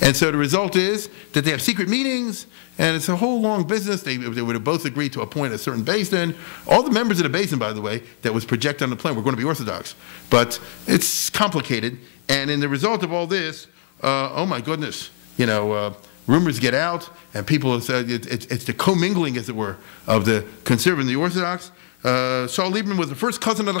And so the result is that they have secret meetings, and it's a whole long business. They, they would have both agreed to appoint a certain Beis Din. All the members of the Beis Din, by the way, that was projected on the plan were going to be Orthodox. But it's complicated, and in the result of all this, uh, oh my goodness, you know, uh, rumors get out, and people have said it, it, it's the commingling, as it were, of the conservative and the Orthodox. Uh, Saul Lieberman was the first cousin of the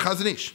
Chazon Ish,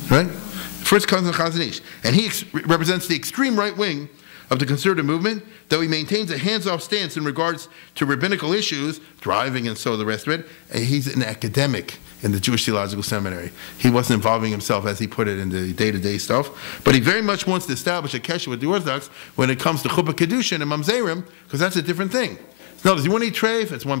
right? First cousin of the Chazon Ish. And he represents the extreme right wing of the conservative movement, though he maintains a hands-off stance in regards to rabbinical issues, driving and so the rest of it. He's an academic in the Jewish Theological Seminary. He wasn't involving himself, as he put it, in the day-to-day stuff, but he very much wants to establish a kesher with the Orthodox when it comes to Chuppah Kedushin and Mamzerim, because that's a different thing. Words, you want to eat treif, it's one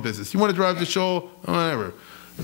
business. You want to drive the shul, whatever.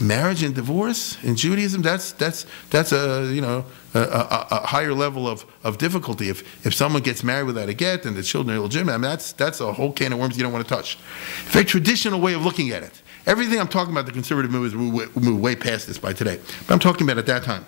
Marriage and divorce in Judaism, that's, that's, that's a, you know, a, a, a higher level of, of difficulty. If, if someone gets married without a get and the children are illegitimate, I mean, that's, that's a whole can of worms you don't want to touch. Very traditional way of looking at it. Everything I'm talking about, the conservative movement has moved way, past this by today. But I'm talking about at that time.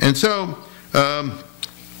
And so, um,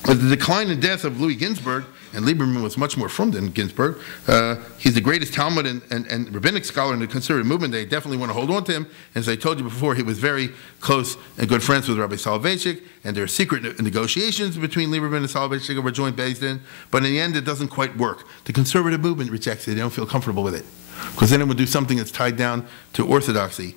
the decline and death of Louis Ginzberg, and Lieberman was much more from than Ginzberg. Uh, he's the greatest Talmud and, and, and, rabbinic scholar in the conservative movement. They definitely want to hold on to him. As I told you before, he was very close and good friends with Rabbi Soloveitchik, and there are secret negotiations between Lieberman and Soloveitchik over joint Beis Din. But in the end, it doesn't quite work. The conservative movement rejects it. They don't feel comfortable with it because then it would do something that's tied down to orthodoxy.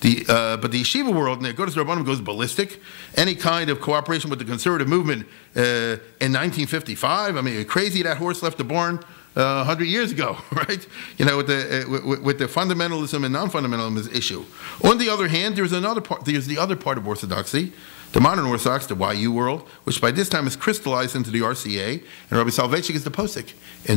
The, uh, but the yeshiva world, and Agudas Rabbanim goes ballistic. Any kind of cooperation with the conservative movement uh, in 1955, I mean, crazy that horse left the barn uh, 100 years ago, right? You know, with the, uh, with, with, the fundamentalism and non-fundamentalism issue. On the other hand, there's another part, there's the other part of orthodoxy, the modern Orthodox, the YU world, which by this time has crystallized into the RCA, and Rabbi Soloveitchik is the posik in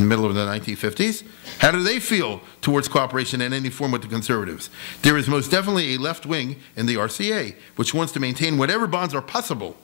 the middle of the 1950s. How do they feel towards cooperation in any form with the conservatives? There is most definitely a left wing in the RCA, which wants to maintain whatever bonds are possible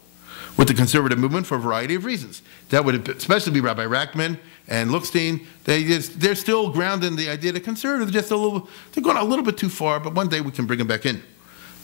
with the conservative movement for a variety of reasons. That would especially be Rabbi Rackman and Lookstein. They just, they're still grounded in the idea that conservatives just a little, they're going a little bit too far, but one day we can bring them back in.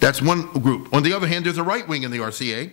That's one group. On the other hand, there's a right wing in the RCA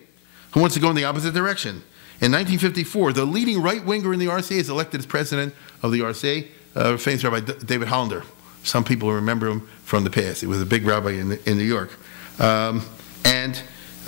who wants to go in the opposite direction. In 1954, the leading right winger in the RCA is elected as president of the RCA, uh, famous Rabbi D David Hollander. Some people remember him from the past. He was a big rabbi in, in New York. Um, and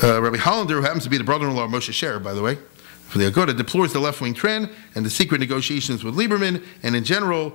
uh, Rabbi Hollander, who happens to be the brother-in-law of Moshe Sher, by the way, for the Aguda, deplores the left-wing trend and the secret negotiations with Lieberman, and in general,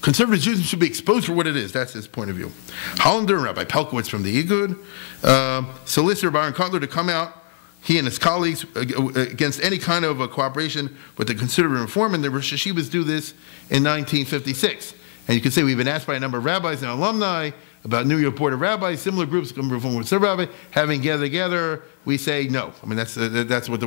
Conservative Judaism should be exposed for what it is. That's his point of view. Hollander and Rabbi Pelcovitz from the Igud, uh, solicitor Byron Kotler to come out, he and his colleagues, uh, against any kind of a cooperation with the conservative reform, and the Rosh Yeshivas do this in 1956. And you can say we've been asked by a number of rabbis and alumni about New York Board of Rabbis, similar groups, come reform with rabbi, having gathered together, we say no. I mean, that's, uh, that's what the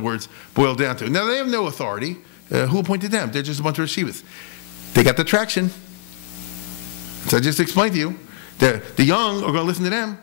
words boil down to. Now, they have no authority. Uh, who appointed them? They're just a bunch of Rosh They got the traction. So I just explained to you, the, the young are going to listen to them,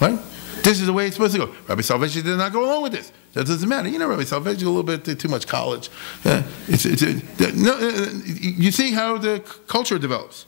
right? This is the way it's supposed to go. Rabbi Soloveitchik did not go along with this. That doesn't matter. You know, Rabbi Soloveitchik a little bit too much college. Uh, it's, it's, uh, no, uh, you see how the culture develops.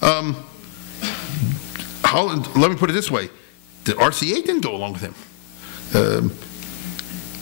Um, let me put it this way: the RCA didn't go along with him. Um,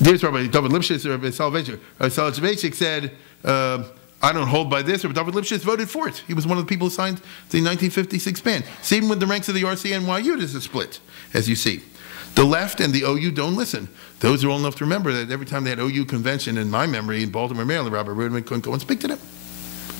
there's Rabbi David Lipschitz, Rabbi Soloveitchik. Rabbi Soloveitchik said. Uh, I don't hold by this, but David Lipschitz voted for it. He was one of the people who signed the 1956 ban. Same with the ranks of the RCNYU, there's a split, as you see. The left and the OU don't listen. Those are old enough to remember that every time they had OU convention, in my memory, in Baltimore, Maryland, Robert Ruderman couldn't go and speak to them.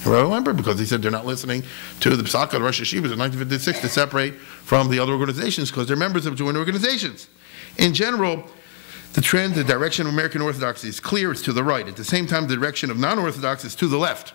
Remember because he said they're not listening to the Psaka, the Rosh Yeshivas in 1956 to separate from the other organizations because they're members of joint organizations. In general, the trend, the direction of American Orthodoxy is clear, it's to the right. At the same time, the direction of non-Orthodox is to the left.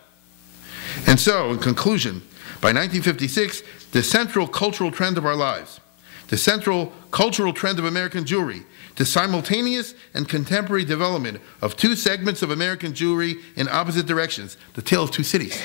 And so, in conclusion, by 1956, the central cultural trend of our lives, the central cultural trend of American Jewry, the simultaneous and contemporary development of two segments of American Jewry in opposite directions, the tale of two cities,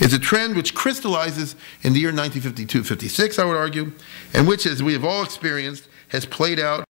is a trend which crystallizes in the year 1952-56, I would argue, and which, as we have all experienced, has played out